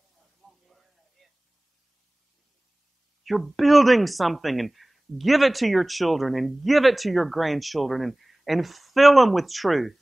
You're building something and give it to your children and give it to your grandchildren and, and fill them with truth.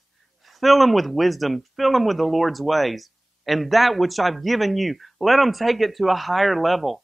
Fill them with wisdom. Fill them with the Lord's ways. And that which I've given you, let them take it to a higher level.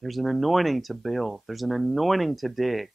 There's an anointing to build, there's an anointing to dig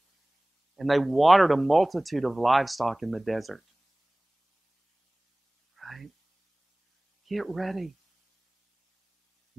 and they watered a multitude of livestock in the desert. Right? Get ready.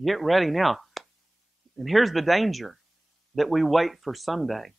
Get ready now. And here's the danger that we wait for someday.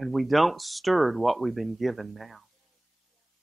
And we don't steward what we've been given now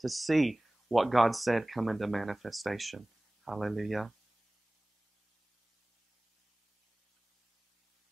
to see what God said come into manifestation. Hallelujah.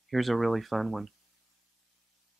Here's a really fun one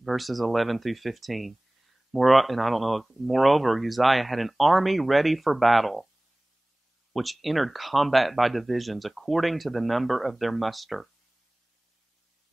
verses 11 through 15. More, and I don't know, moreover, Uzziah had an army ready for battle. which entered combat by divisions according to the number of their muster.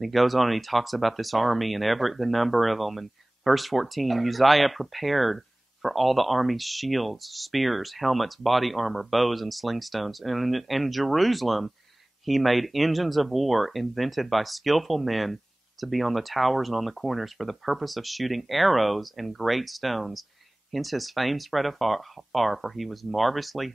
And he goes on and he talks about this army and every the number of them. And verse 14, Uzziah prepared for all the army's shields, spears, helmets, body armor, bows, and slingstones. And in, in Jerusalem, he made engines of war invented by skillful men to be on the towers and on the corners for the purpose of shooting arrows and great stones. Hence his fame spread afar, far for he was marvelously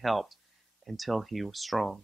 helped until he was strong.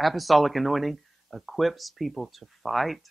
Apostolic anointing equips people to fight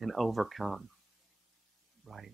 and overcome. Right.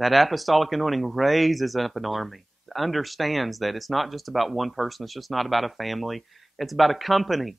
That apostolic anointing raises up an army, understands that it's not just about one person, it's just not about a family, it's about a company.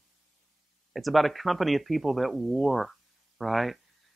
It's about a company of people that war, right?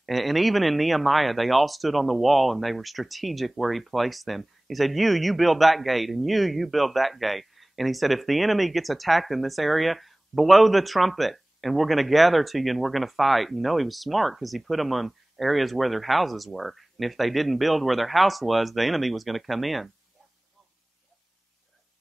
And, and even in Nehemiah, they all stood on the wall and they were strategic where he placed them. He said, You, you build that gate, and you, you build that gate. And he said, If the enemy gets attacked in this area, blow the trumpet, and we're going to gather to you and we're going to fight. You know, he was smart because he put them on areas where their houses were. And if they didn't build where their house was, the enemy was going to come in.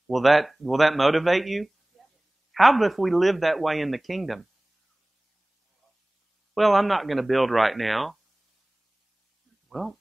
Will that, will that motivate you? How about if we live that way in the kingdom? Well, I'm not going to build right now. Well,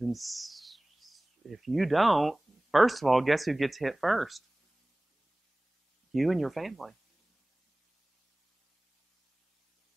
then if you don't, first of all, guess who gets hit first? You and your family.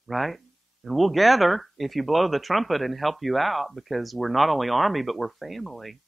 Right? And we'll gather if you blow the trumpet and help you out because we're not only army, but we're family.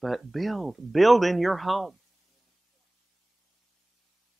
But build, build in your home.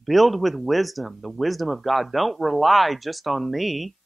Build with wisdom, the wisdom of God. Don't rely just on me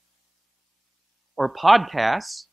or podcasts.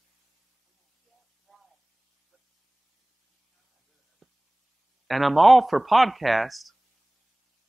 And I'm all for podcasts,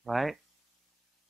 right?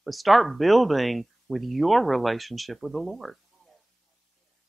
But start building with your relationship with the Lord.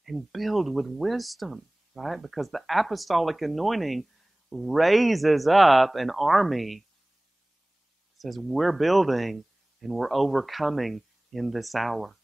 And build with wisdom, right? Because the apostolic anointing raises up an army. Says, We're building and we're overcoming in this hour.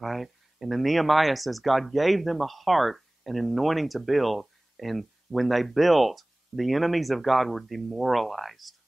Right? And then Nehemiah says God gave them a heart and anointing to build. And when they built, the enemies of God were demoralized.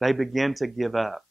They began to give up.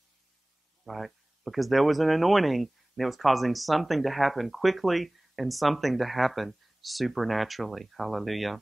Right? Because there was an anointing and it was causing something to happen quickly and something to happen supernaturally. Hallelujah.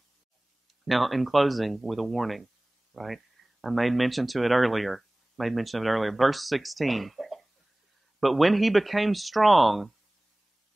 Now, in closing, with a warning, right? I made mention to it earlier made mention of it earlier. Verse 16. But when he became strong,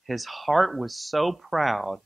his heart was so proud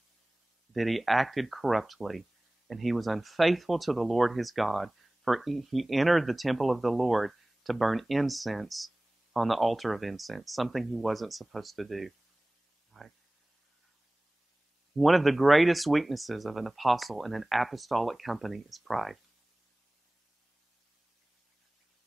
that he acted corruptly, and he was unfaithful to the Lord his God, for he entered the temple of the Lord to burn incense on the altar of incense, something he wasn't supposed to do. Right? One of the greatest weaknesses of an apostle in an apostolic company is pride.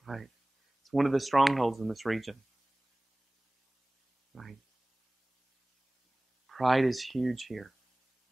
Right. It's one of the strongholds in this region. Right? Pride is huge here.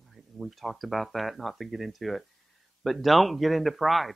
Right? And we've talked about that, not to get into it. But don't get into pride.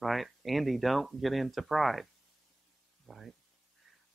Right? Andy, don't get into pride. Right?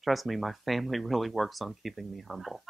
Trust me, my family really works on keeping me humble.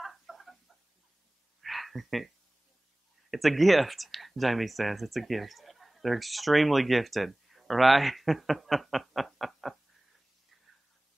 it's a gift, Jamie says. It's a gift. They're extremely gifted, right?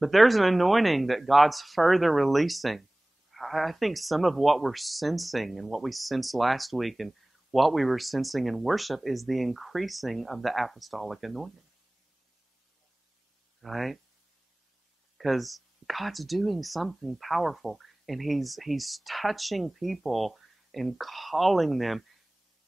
But there's an anointing that God's further releasing. I think some of what we're sensing and what we sensed last week and what we were sensing in worship is the increasing of the apostolic anointing. Right? Because God's doing something powerful and he's he's touching people and calling them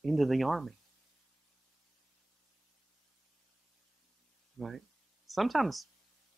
into the army. Right? Sometimes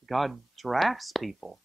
God drafts people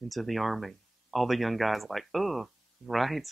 into the army. All the young guys like, oh, right?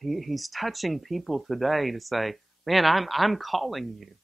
He, he's touching people today to say, man, I'm, I'm calling you.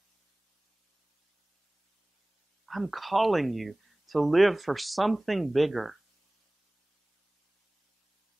I'm calling you to live for something bigger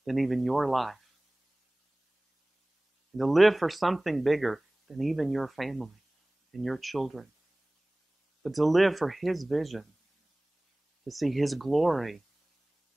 than even your life. And to live for something bigger than even your family and your children but to live for His vision, to see His glory,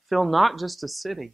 fill not just a city,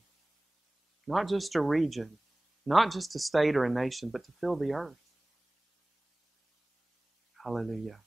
not just a region, not just a state or a nation, but to fill the earth. Hallelujah.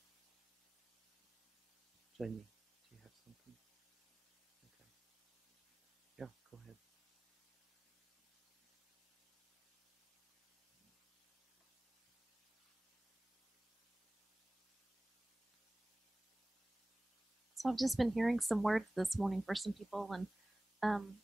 Do you have something? Okay. Yeah, go ahead. So I've just been hearing some words this morning for some people, and um,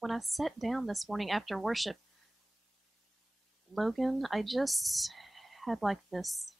when I sat down this morning after worship, Logan, I just had like this.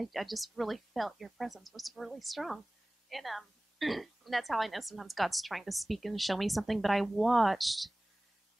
I, I just really felt your presence was really strong, and um, and that's how I know sometimes God's trying to speak and show me something. But I watched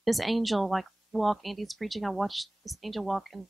this angel like walk. Andy's preaching. I watched this angel walk and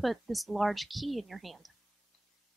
put this large key in your hand,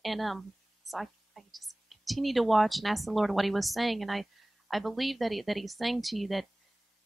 and um, so I I just continue to watch and ask the Lord what He was saying, and I I believe that he that He's saying to you that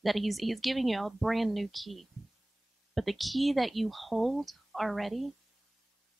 that He's He's giving you a brand new key but the key that you hold already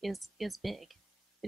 is is big.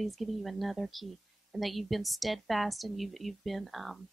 He's giving you another key, and that you've been steadfast and you've you've been um,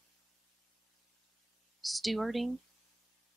stewarding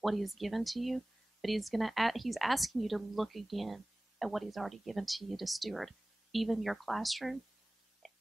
what He's given to you. But He's gonna He's asking you to look again at what He's already given to you to steward, even your classroom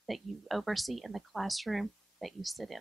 that you oversee and the classroom that you sit in.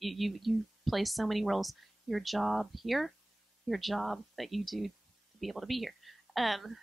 You you you play so many roles. Your job here, your job that you do to be able to be here. Um,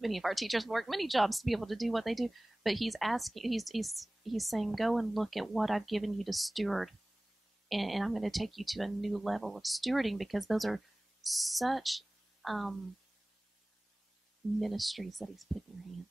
many of our teachers work many jobs to be able to do what they do, but he's asking, he's he's he's saying, go and look at what I've given you to steward, and, and I'm going to take you to a new level of stewarding because those are such um, ministries that he's put in your hand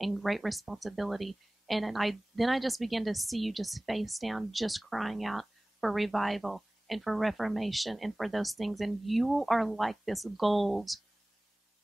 and great responsibility. And, and I then I just begin to see you just face down, just crying out for revival and for reformation and for those things. And you are like this gold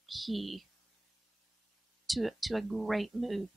key to, to a great move.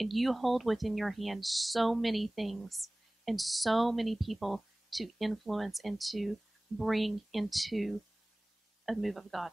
And you hold within your hand so many things and so many people to influence and to bring into a move of God.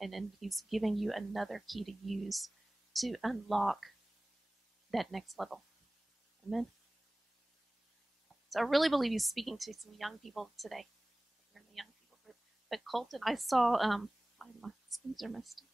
And then He's giving you another key to use to unlock that next level. Amen. So I really believe he's speaking to some young people today. You're in the young people group. But Colton, I saw um my, my messed up.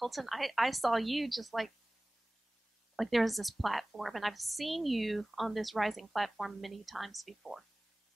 Colton, I, I saw you just like like there was this platform and I've seen you on this rising platform many times before.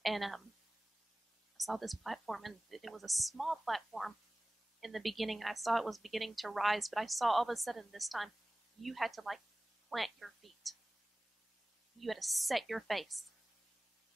And um I saw this platform and it was a small platform in the beginning and I saw it was beginning to rise, but I saw all of a sudden this time you had to like plant your feet. You had to set your face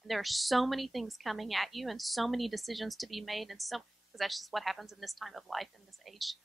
there are so many things coming at you and so many decisions to be made and so because that's just what happens in this time of life in this age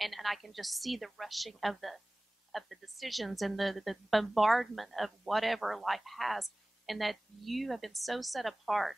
and and i can just see the rushing of the of the decisions and the the bombardment of whatever life has and that you have been so set apart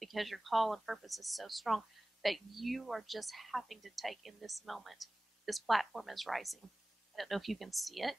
because your call and purpose is so strong that you are just having to take in this moment this platform is rising i don't know if you can see it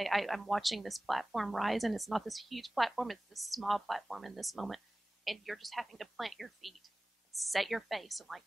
I, I, am watching this platform rise, and it's not this huge platform, it's this small platform in this moment. And you're just having to plant your feet, set your face, and like,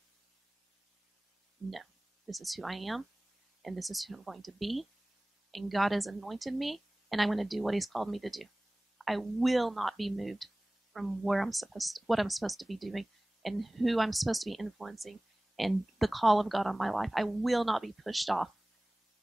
no, this is who I am, and this is who I'm going to be. And God has anointed me, and I'm going to do what He's called me to do. I will not be moved from where I'm supposed to, what I'm supposed to be doing and who I'm supposed to be influencing and the call of God on my life. I will not be pushed off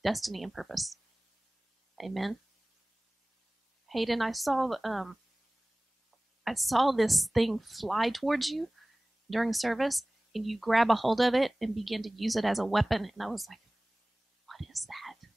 destiny and purpose. Amen. Hayden, I saw um, I saw this thing fly towards you during service, and you grab a hold of it and begin to use it as a weapon. And I was like, "What is that?"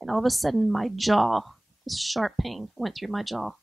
And all of a sudden, my jaw, this sharp pain went through my jaw,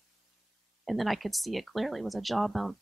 and then I could see it clearly. It was a jawbone.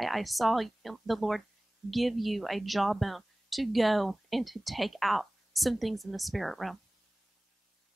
I, I saw the Lord give you a jawbone to go and to take out some things in the spirit realm.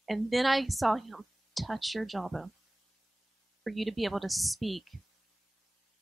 And then I saw him touch your jawbone for you to be able to speak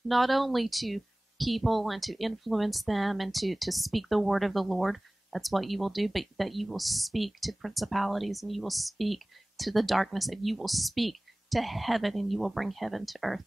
not only to people and to influence them and to, to speak the word of the Lord. That's what you will do, but that you will speak to principalities and you will speak to the darkness and you will speak to heaven and you will bring heaven to earth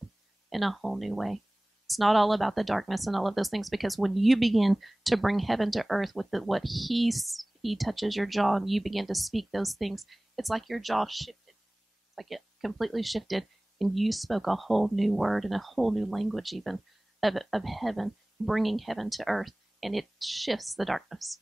in a whole new way. It's not all about the darkness and all of those things because when you begin to bring heaven to earth with the, what He's he touches your jaw and you begin to speak those things, it's like your jaw shifted. It's like it completely shifted and you spoke a whole new word and a whole new language even of, of heaven, bringing heaven to earth, and it shifts the darkness.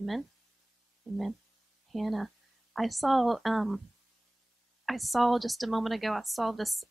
Amen? Amen. Hannah, I saw um I saw just a moment ago I saw this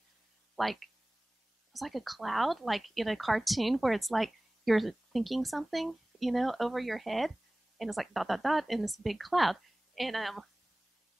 like it was like a cloud like in a cartoon where it's like you're thinking something, you know, over your head and it's like dot dot dot in this big cloud. And um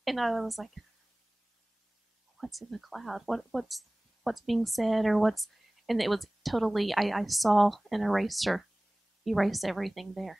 and I was like what's in the cloud? What what's what's being said or what's and it was totally I, I saw an eraser erase everything there.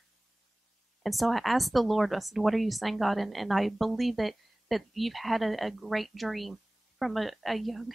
And so I asked the Lord, I said, What are you saying, God? And, and I believe that, that you've had a, a great dream from a, a young,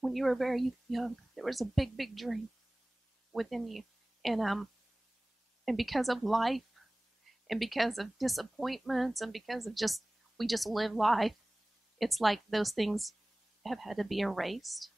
when you were very young, there was a big, big dream within you. And, um, and because of life and because of disappointments and because of just, we just live life, it's like those things have had to be erased.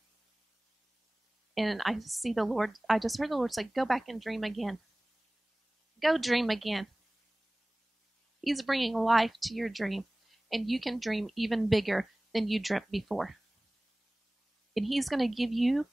And I see the Lord, I just heard the Lord say, Go back and dream again Go dream again. He's bringing life to your dream, and you can dream even bigger than you dreamt before. And He's going to give you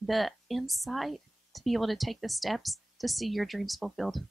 the insight to be able to take the steps to see your dreams fulfilled.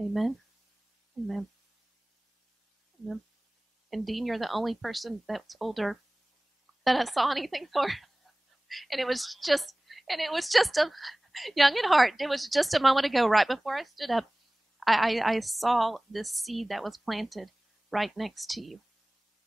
Amen. Amen. Amen. And Dean, you're the only person that's older that I saw anything for. And it was just, and it was just a young at heart. It was just a moment ago, right before I stood up. I, I, I saw this seed that was planted right next to you. It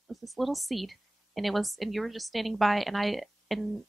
was this little seed, and it was, and you were just standing by, and I, and,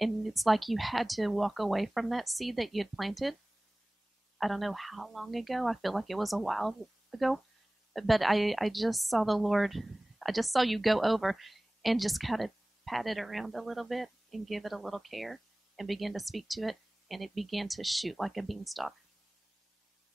and it's like you had to walk away from that seed that you had planted. I don't know how long ago. I feel like it was a while ago, but I, I just saw the Lord. I just saw you go over and just kind of pat it around a little bit and give it a little care and begin to speak to it, and it began to shoot like a beanstalk.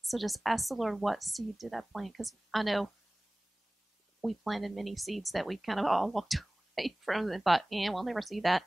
So just ask the Lord, what seed did I plant? Because I know we planted many seeds that we kind of all walked away from and thought, yeah, we'll never see that.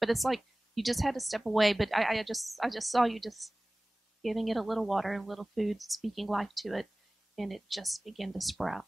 But it's like you just had to step away. But I, I just I just saw you just giving it a little water and a little food, speaking life to it, and it just began to sprout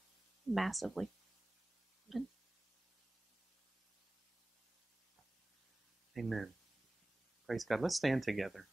massively. Amen. Amen. Praise God. Let's stand together.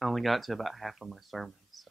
I only got to about half of my sermon, so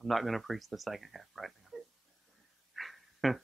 I'm not going to preach the second half right now.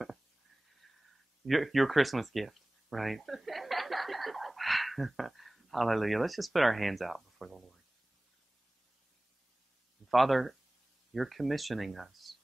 your, your Christmas gift, right? Hallelujah. Let's just put our hands out before the Lord. Father, you're commissioning us.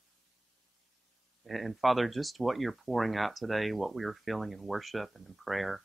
And, and Father, just what you're pouring out today, what we are feeling in worship and in prayer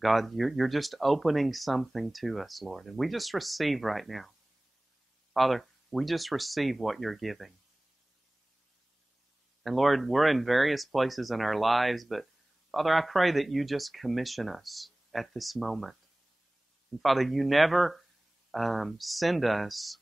God, you're, you're just opening something to us, Lord. And we just receive right now. Father, we just receive what you're giving. And Lord, we're in various places in our lives, but Father, I pray that you just commission us at this moment. And Father, you never um, send us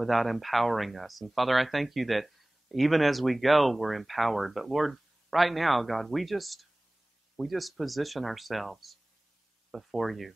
without empowering us. And Father, I thank you that even as we go, we're empowered. But Lord, right now, God, we just we just position ourselves before you.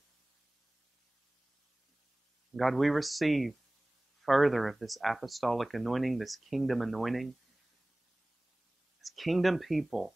God, we receive further of this apostolic anointing, this kingdom anointing, as kingdom people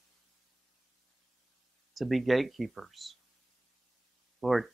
to be gatekeepers. Lord,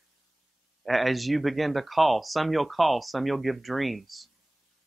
as you begin to call, some you'll call, some you'll give dreams,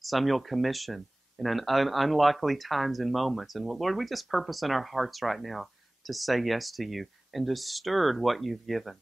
some you'll commission in un- unlikely times and moments. And Lord, we just purpose in our hearts right now to say yes to you and to stir what you've given.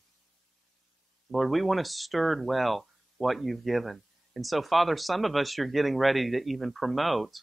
Lord, we want to stirred well what you've given. And so, Father, some of us you're getting ready to even promote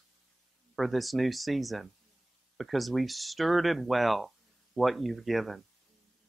for this new season because we've stirred it well what you've given.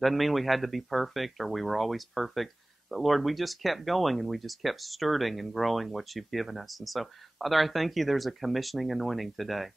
Doesn't mean we had to be perfect or we were always perfect, but Lord, we just kept going and we just kept stirring and growing what you've given us. And so, Father, I thank you there's a commissioning anointing today.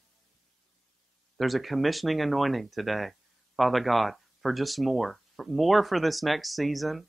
There's a commissioning anointing today, Father God, for just more. For more for this next season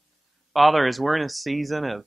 Father, as we're in a season of,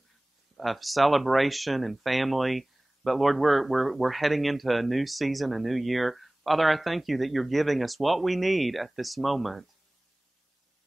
of celebration and family, but Lord, we're, we're, we're heading into a new season, a new year. Father, I thank you that you're giving us what we need at this moment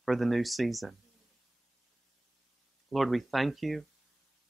for the new season. Lord, we thank you.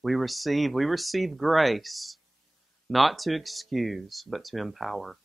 We receive, we receive grace, not to excuse, but to empower.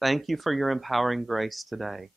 Thank you for your empowering grace today.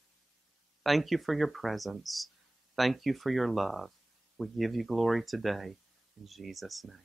Thank you for your presence. Thank you for your love. We give you glory today. In Jesus' name.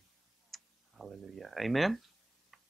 Hallelujah. Amen.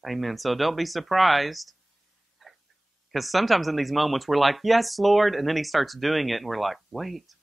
Amen. So don't be surprised. Because sometimes in these moments we're like, Yes, Lord. And then He starts doing it, and we're like, Wait.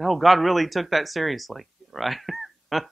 No, God really took that seriously, right?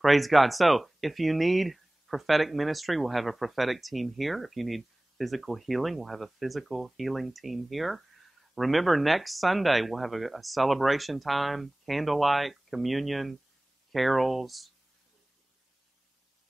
Praise God. So if you need prophetic ministry, we'll have a prophetic team here. If you need physical healing, we'll have a physical healing team here. Remember, next Sunday we'll have a, a celebration time, candlelight, communion, carols.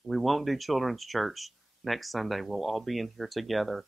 We won't do children's church next Sunday. We'll all be in here together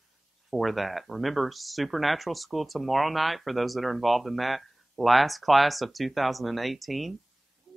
for that. Remember, Supernatural School tomorrow night for those that are involved in that. Last class of 2018.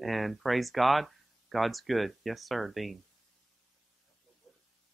And praise God, God's good. Yes, sir, Dean.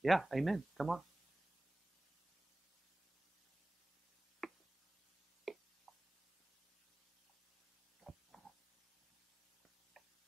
Yeah, amen. Come on.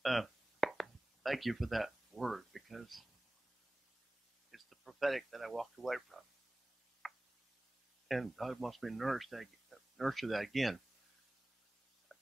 Uh, thank you for that word because it's the prophetic that I walked away from. And God wants me to nurture that, nurture that again.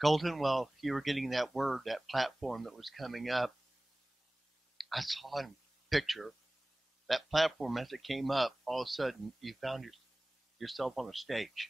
Colton, while you were getting that word, that platform that was coming up, I saw in picture that platform as it came up, all of a sudden you found your, yourself on a stage.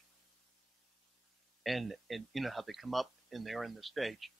And and you know how they come up and they're in the stage.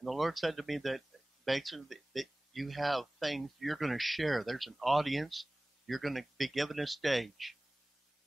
And the Lord said to me that basically that you have things you're going to share. There's an audience. You're going to be given a stage.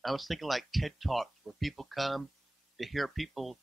I was thinking like TED Talks, where people come to hear people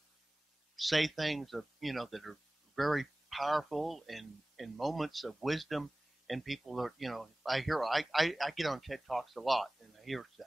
say things of you know that are very powerful and in moments of wisdom. And people are, you know, I hear, I, I, I get on TED Talks a lot and I hear stuff.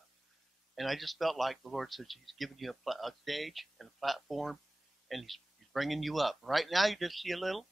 And I just felt like the Lord says He's giving you a, a stage and a platform and he's, he's bringing you up. Right now, you just see a little,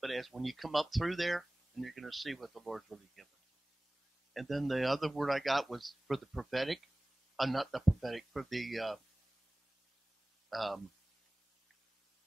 but as when you come up through there, and you're going to see what the Lord's really given. And then the other word I got was for the prophetic, uh, not the prophetic, for the uh, um,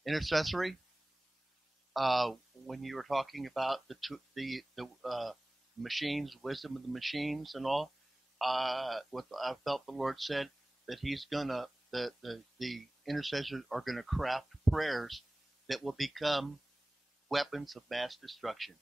intercessory. Uh, when you were talking about the the the uh, machines, wisdom of the machines, and all, uh, what I felt the Lord said that He's gonna the the the intercessors are gonna craft prayers that will become weapons of mass destruction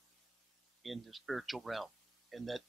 in the spiritual realm, and that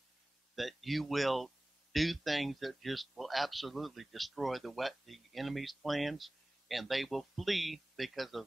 that you will do things that just will absolutely destroy the the enemy's plans, and they will flee because of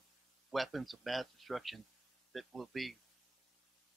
weapons of mass destruction that will be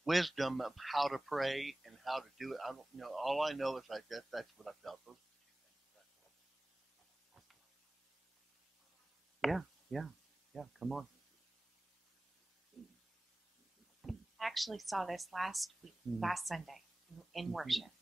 wisdom of how to pray and how to do it. I don't you know. All I know is I that, that's what I felt. Those Yeah, yeah, yeah. Come on. I actually saw this last week, Mhm. last Sunday in Mhm. worship.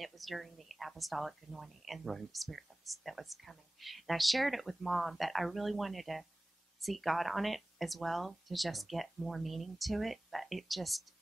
It was during the apostolic anointing and Right. the spirit that was, that was coming. And I shared it with mom that I really wanted to seek God on it as well to just get more meaning to it. But it just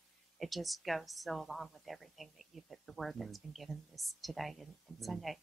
it just goes so along with everything that you put the word that's been given this today and, and Mm. Sunday.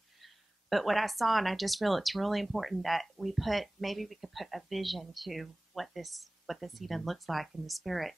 But what I saw, and I just feel it's really important that we put maybe we could put a vision to what this what this even Mhm. looks like in the spirit.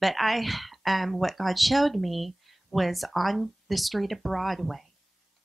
But I, um, what God showed me was on the street of Broadway,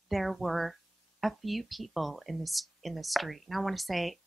there were a few people in this in the street, and I want to say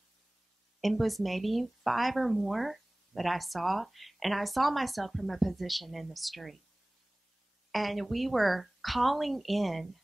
it was maybe five or more that I saw, and I saw myself from a position in the street, and we were calling in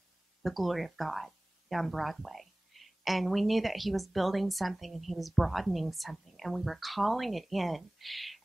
the glory of God down Broadway. And we knew that he was building something and he was broadening something, and we were calling it in.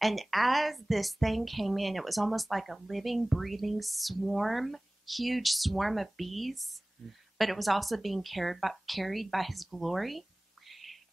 And as this thing came in, it was almost like a living, breathing swarm, huge swarm of bees, Mm. but it was also being carried by, carried by his glory.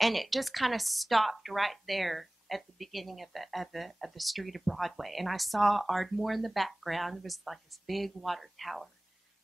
And it just kind of stopped right there at the beginning of the of the of the street of Broadway. And I saw Ardmore in the background. There was like this big water tower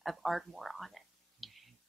of Ardmore on it.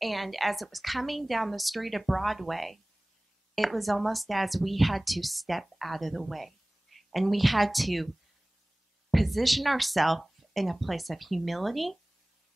And as it was coming down the street of Broadway, it was almost as we had to step out of the way. And we had to position ourselves in a place of humility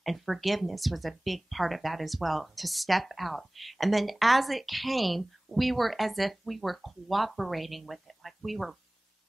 and forgiveness was a big part of that as well to step out. And then as it came we were as if we were cooperating with it like we were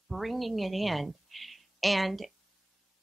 bringing it in. And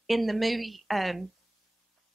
in the movie um,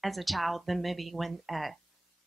as a child the movie when uh,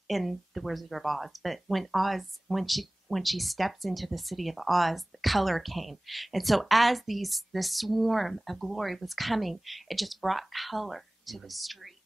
in the Wizard of Oz, but when Oz, when she when she steps into the city of Oz, the color came. And so as these this swarm of glory was coming, it just brought color to the mm-hmm. street.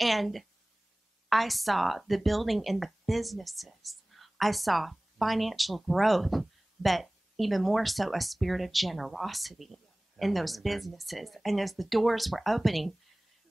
And I saw the building and the businesses. I saw financial growth, but even more so a spirit of generosity in those businesses. And as the doors were opening,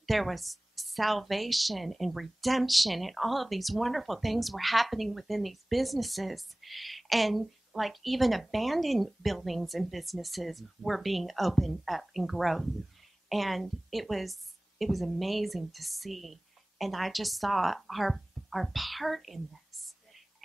there was salvation and redemption and all of these wonderful things were happening within these businesses. And like even abandoned buildings and businesses Mhm. were being opened up in growth. And it was it was amazing to see. And I just saw our our part in this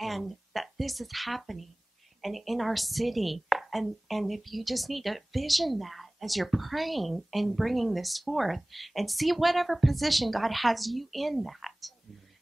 and that this is happening and in our city and and if you just need to vision that as you're praying and bringing this forth and see whatever position God has you in that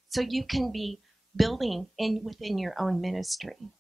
so you can be building in within your own ministry Amen.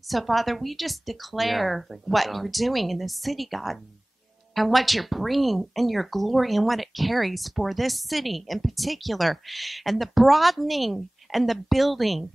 so father we just declare you, what God. you're doing in this city god and what you're bringing and your glory and what it carries for this city in particular, and the broadening and the building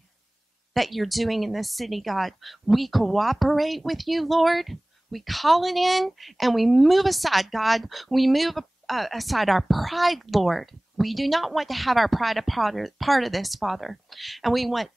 that you're doing in this city, God. We cooperate with you, Lord. We call it in and we move aside, God. We move uh, aside our pride, Lord. We do not want to have our pride a part of, part of this, Father. And we want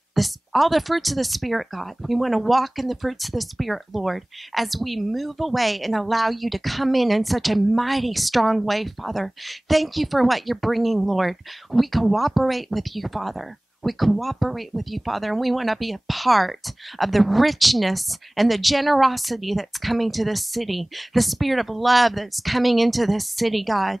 this, all the fruits of the Spirit, God. We want to walk in the fruits of the Spirit, Lord as we move away and allow you to come in in such a mighty, strong way, Father. Thank you for what you're bringing, Lord. We cooperate with you, Father. We cooperate with you, Father, and we want to be a part of the richness and the generosity that's coming to this city, the spirit of love that's coming into this city, God.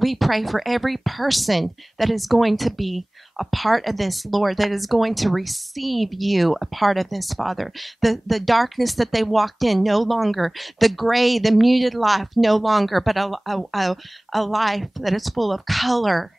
We pray for every person that is going to be a part of this, Lord, that is going to receive you a part of this, Father the, the darkness that they walked in no longer, the gray, the muted life no longer, but a, a, a, life that is full of color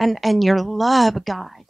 and, and your love, God.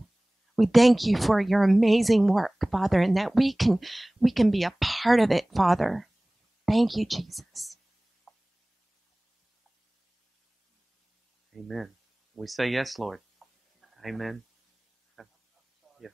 We thank you for your amazing work, Father, and that we can we can be a part of it, Father. Thank you, Jesus. Amen. We say yes, Lord. Amen. Yeah.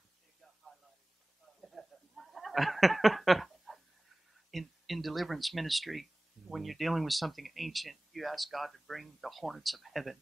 in, in deliverance ministry, when you're dealing with something ancient, you ask God to bring the hornets of heaven.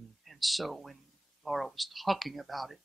Mm. And so when Laura was talking about it,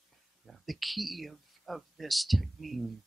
Yeah. the key of, of this technique Mm.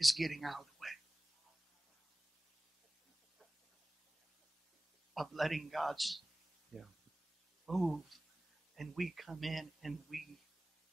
is getting out of the way. Of letting God's Yeah. move and we come in and we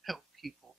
help people.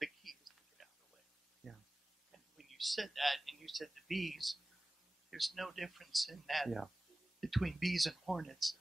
The key is to get out of the way. Yeah. And when you said that and you said the bees, there's no difference in that Yeah. between bees and hornets.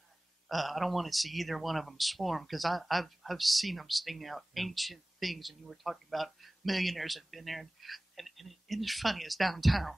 Uh, I don't want to see either one of them swarm because I've I've seen them sting out Yeah. ancient things, and you were talking about millionaires have been there, and and, and, it, and it's funny. It's downtown.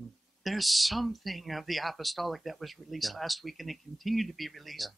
Mhm. There's something of the apostolic that was released Yeah. last week, and it continued to be released.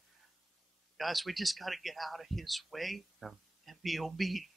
Guys, we just got to get out of His way Yeah. and be obedient.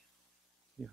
Yeah,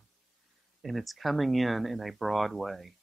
and it's coming in in a broad way.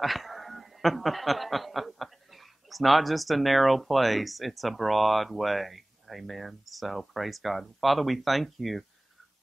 it's not just a narrow place, it's a broad way. Amen. So praise God. Father, we thank you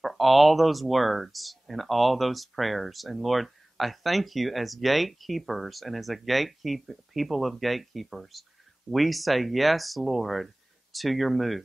for all those words and all those prayers. And Lord, I thank you as gatekeepers and as a gatekeep people of gatekeepers. We say yes, Lord, to your move.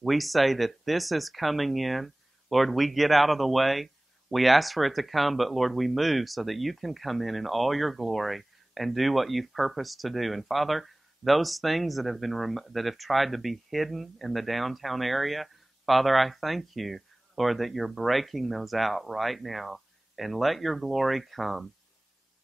We say that this is coming in. Lord, we get out of the way. We ask for it to come, but Lord, we move so that you can come in in all your glory and do what you've purposed to do. And Father, those things that have been rem- that have tried to be hidden in the downtown area, Father, I thank you, Lord, that you're breaking those out right now. And let your glory come.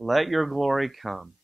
Let your glory come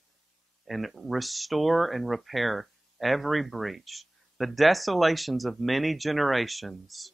and restore and repair every breach. The desolations of many generations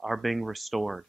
are being restored.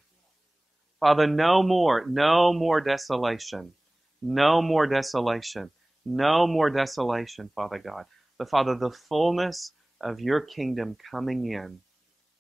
Father, no more, no more desolation. No more desolation. No more desolation, Father God. But Father, the fullness of your kingdom coming in.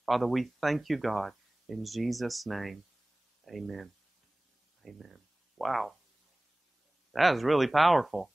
Father, we thank you, God, in Jesus' name. Amen. Amen. Wow. That is really powerful.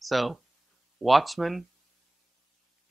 So, watchmen,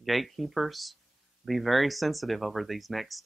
gatekeepers, be very sensitive over these next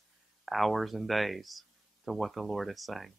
hours and days. to what the Lord is saying.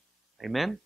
Amen?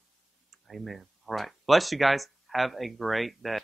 Amen. All right. Bless you guys. Have a great day.